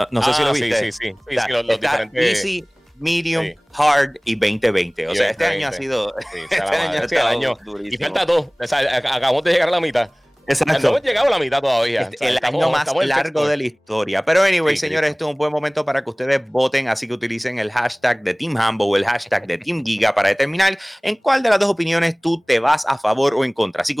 No, sé si lo ah, viste. Sí, sí, sí. sí, los, diferentes... Easy, medium, hard y 2020. O sea, este año ha sido. este año, este año y falta dos. O sea, acabamos de llegar a la mitad. Exacto. No hemos llegado a la mitad todavía. el año más largo de la historia. Pero anyway, señores, esto es un buen momento para que ustedes voten, así que utilicen el hashtag de Team Hambo o el hashtag de Team Giga para determinar en cuál de las dos opiniones tú te vas a favor o en contra. Así que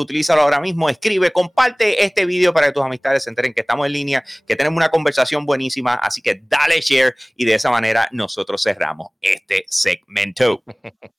utilízalo ahora mismo, escribe, comparte este video para que tus amistades se enteren que estamos en línea, que tenemos una conversación buenísima, así que dale share y de esa manera nosotros cerramos este segmento.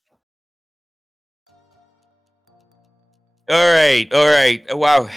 Alright, alright. Wow.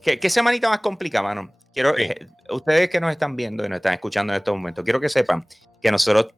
¿Qué, semanita más complicada, mano? Quiero, eh, ustedes que nos están viendo y nos están escuchando en estos momentos, quiero que sepan que nosotros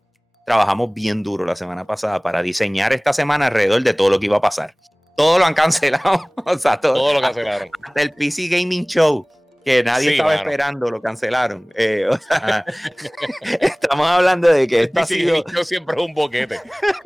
trabajamos bien duro la semana pasada para diseñar esta semana alrededor de todo lo que iba a pasar. Todo lo han cancelado. o sea, todo, lo cancelaron. Hasta el PC Gaming Show que nadie estaba esperando, lo cancelaron. Eh, estamos hablando de que esto ha sido... Yo siempre un boquete.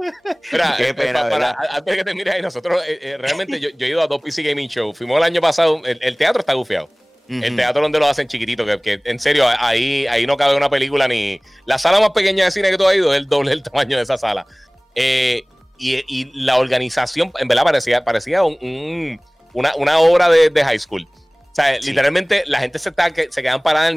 Qué eh, pena, antes de que te mires ahí, nosotros eh, realmente yo, he ido a dos PC Gaming Show. Fuimos el año pasado, el, teatro está gufiado. El teatro donde lo hacen chiquitito, que, en serio, ahí, ahí no cabe una película ni... La sala más pequeña de cine que tú has ido es el doble del tamaño de esa sala. y, y, la organización, en verdad, parecía, parecía un, una, una, obra de, de high school. O sea, literalmente la gente se, está, se quedan parada en el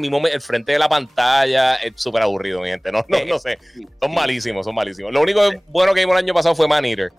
mismo el frente de la pantalla. Es súper aburrido, mi gente. No, no, no sé. Son malísimos, son malísimos. Lo único bueno que vimos el año pasado fue Man Eater.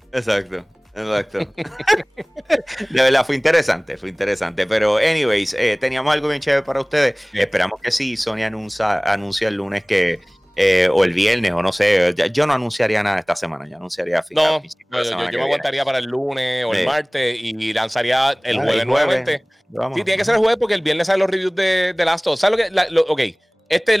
Exacto. Exacto. De verdad, fue interesante, fue interesante. Pero, anyways, eh, teníamos algo bien chévere para ustedes. Esperamos que sí, Sony anuncia, anuncia el lunes que, eh, o el viernes, o no sé. Yo no anunciaría nada esta semana, yo anunciaría No, yo, me aguantaría para el lunes o el martes y lanzaría el jueves, nuevamente. Sí, tiene que ser el jueves porque el viernes salen los reviews de, de Last of Us. ¿Sabes lo que? ok, este es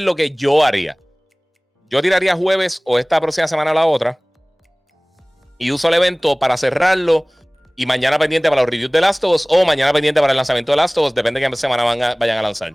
lo que yo haría. Yo tiraría jueves o esta próxima semana o la otra y uso el evento para cerrarlo y mañana pendiente para los reviews de Last of Us o mañana pendiente para el lanzamiento de Last of Us, depende de qué semana vayan a lanzar.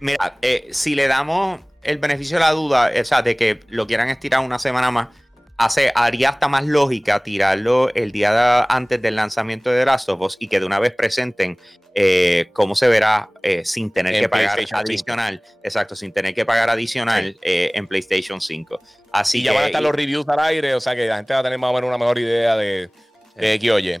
mira, eh, si le damos el beneficio de la duda, o sea, de que lo quieran estirar una semana más, hace, haría hasta más lógica tirarlo el día antes del lanzamiento de The Last of Us y que de una vez presenten eh, cómo se verá eh, sin tener que pagar adicional. Exacto, sin tener que pagar adicional eh, en PlayStation 5. Así y ya van a estar los reviews al aire, o sea que la gente va a tener más o menos una mejor idea de, que oye.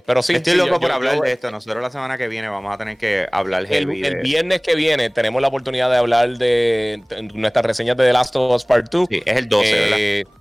Pero sí, estoy loco por hablar de esto. Nosotros la semana que viene vamos a tener que hablar el, el viernes que viene tenemos la oportunidad de hablar de nuestras reseñas de The Last of Us Part 2. Sí, es el 12, ¿verdad?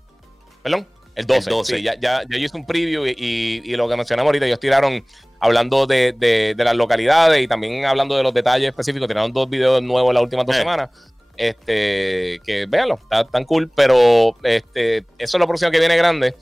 Perdón. El 12. ya, ya, yo hice un preview y, y, lo que mencionamos ahorita, ellos tiraron hablando de, de, las localidades y también hablando de los detalles específicos. Tiraron dos videos nuevos las últimas dos eh. semanas. Este, que véanlo, está tan cool, pero este, eso es lo próximo que viene grande.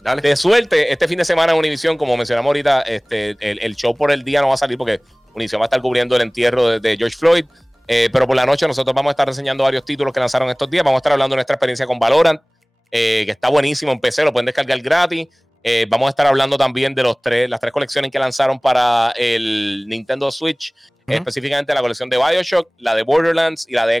Dale. De suerte, este fin de semana en Univision, como mencionamos ahorita, este, el, show por el día no va a salir porque Univision va a estar cubriendo el entierro de, George Floyd. Eh, pero por la noche nosotros vamos a estar reseñando varios títulos que lanzaron estos días. Vamos a estar hablando de nuestra experiencia con Valorant. Eh, que está buenísimo en PC, lo pueden descargar gratis. Eh, vamos a estar hablando también de los tres, las tres colecciones que lanzaron para el Nintendo Switch, específicamente la colección de Bioshock, la de Borderlands y la de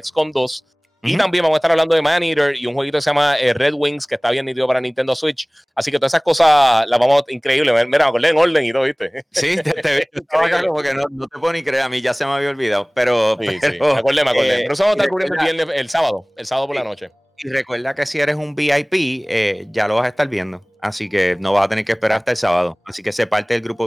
XCOM 2. Y también vamos a estar hablando de Man Eater y un jueguito que se llama eh, Red Wings, que está bien nítido para Nintendo Switch. Así que todas esas cosas las vamos a increíble. Mira, me acordé en orden y todo, ¿viste? Sí, te, te, como que no, no, te puedo ni creer, a mí ya se me había olvidado. Pero. Sí, sí. Me acordé, me acordé. pero eso vamos a estar cubriendo el, el sábado, el sábado por la noche. Y recuerda que si eres un VIP, eh, ya lo vas a estar viendo. Así que no vas a tener que esperar hasta el sábado. Así que sé parte del grupo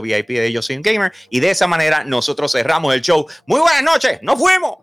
VIP de Yo Soy un Gamer. Y de esa manera nosotros cerramos el show. Muy buenas noches. ¡Nos fuimos!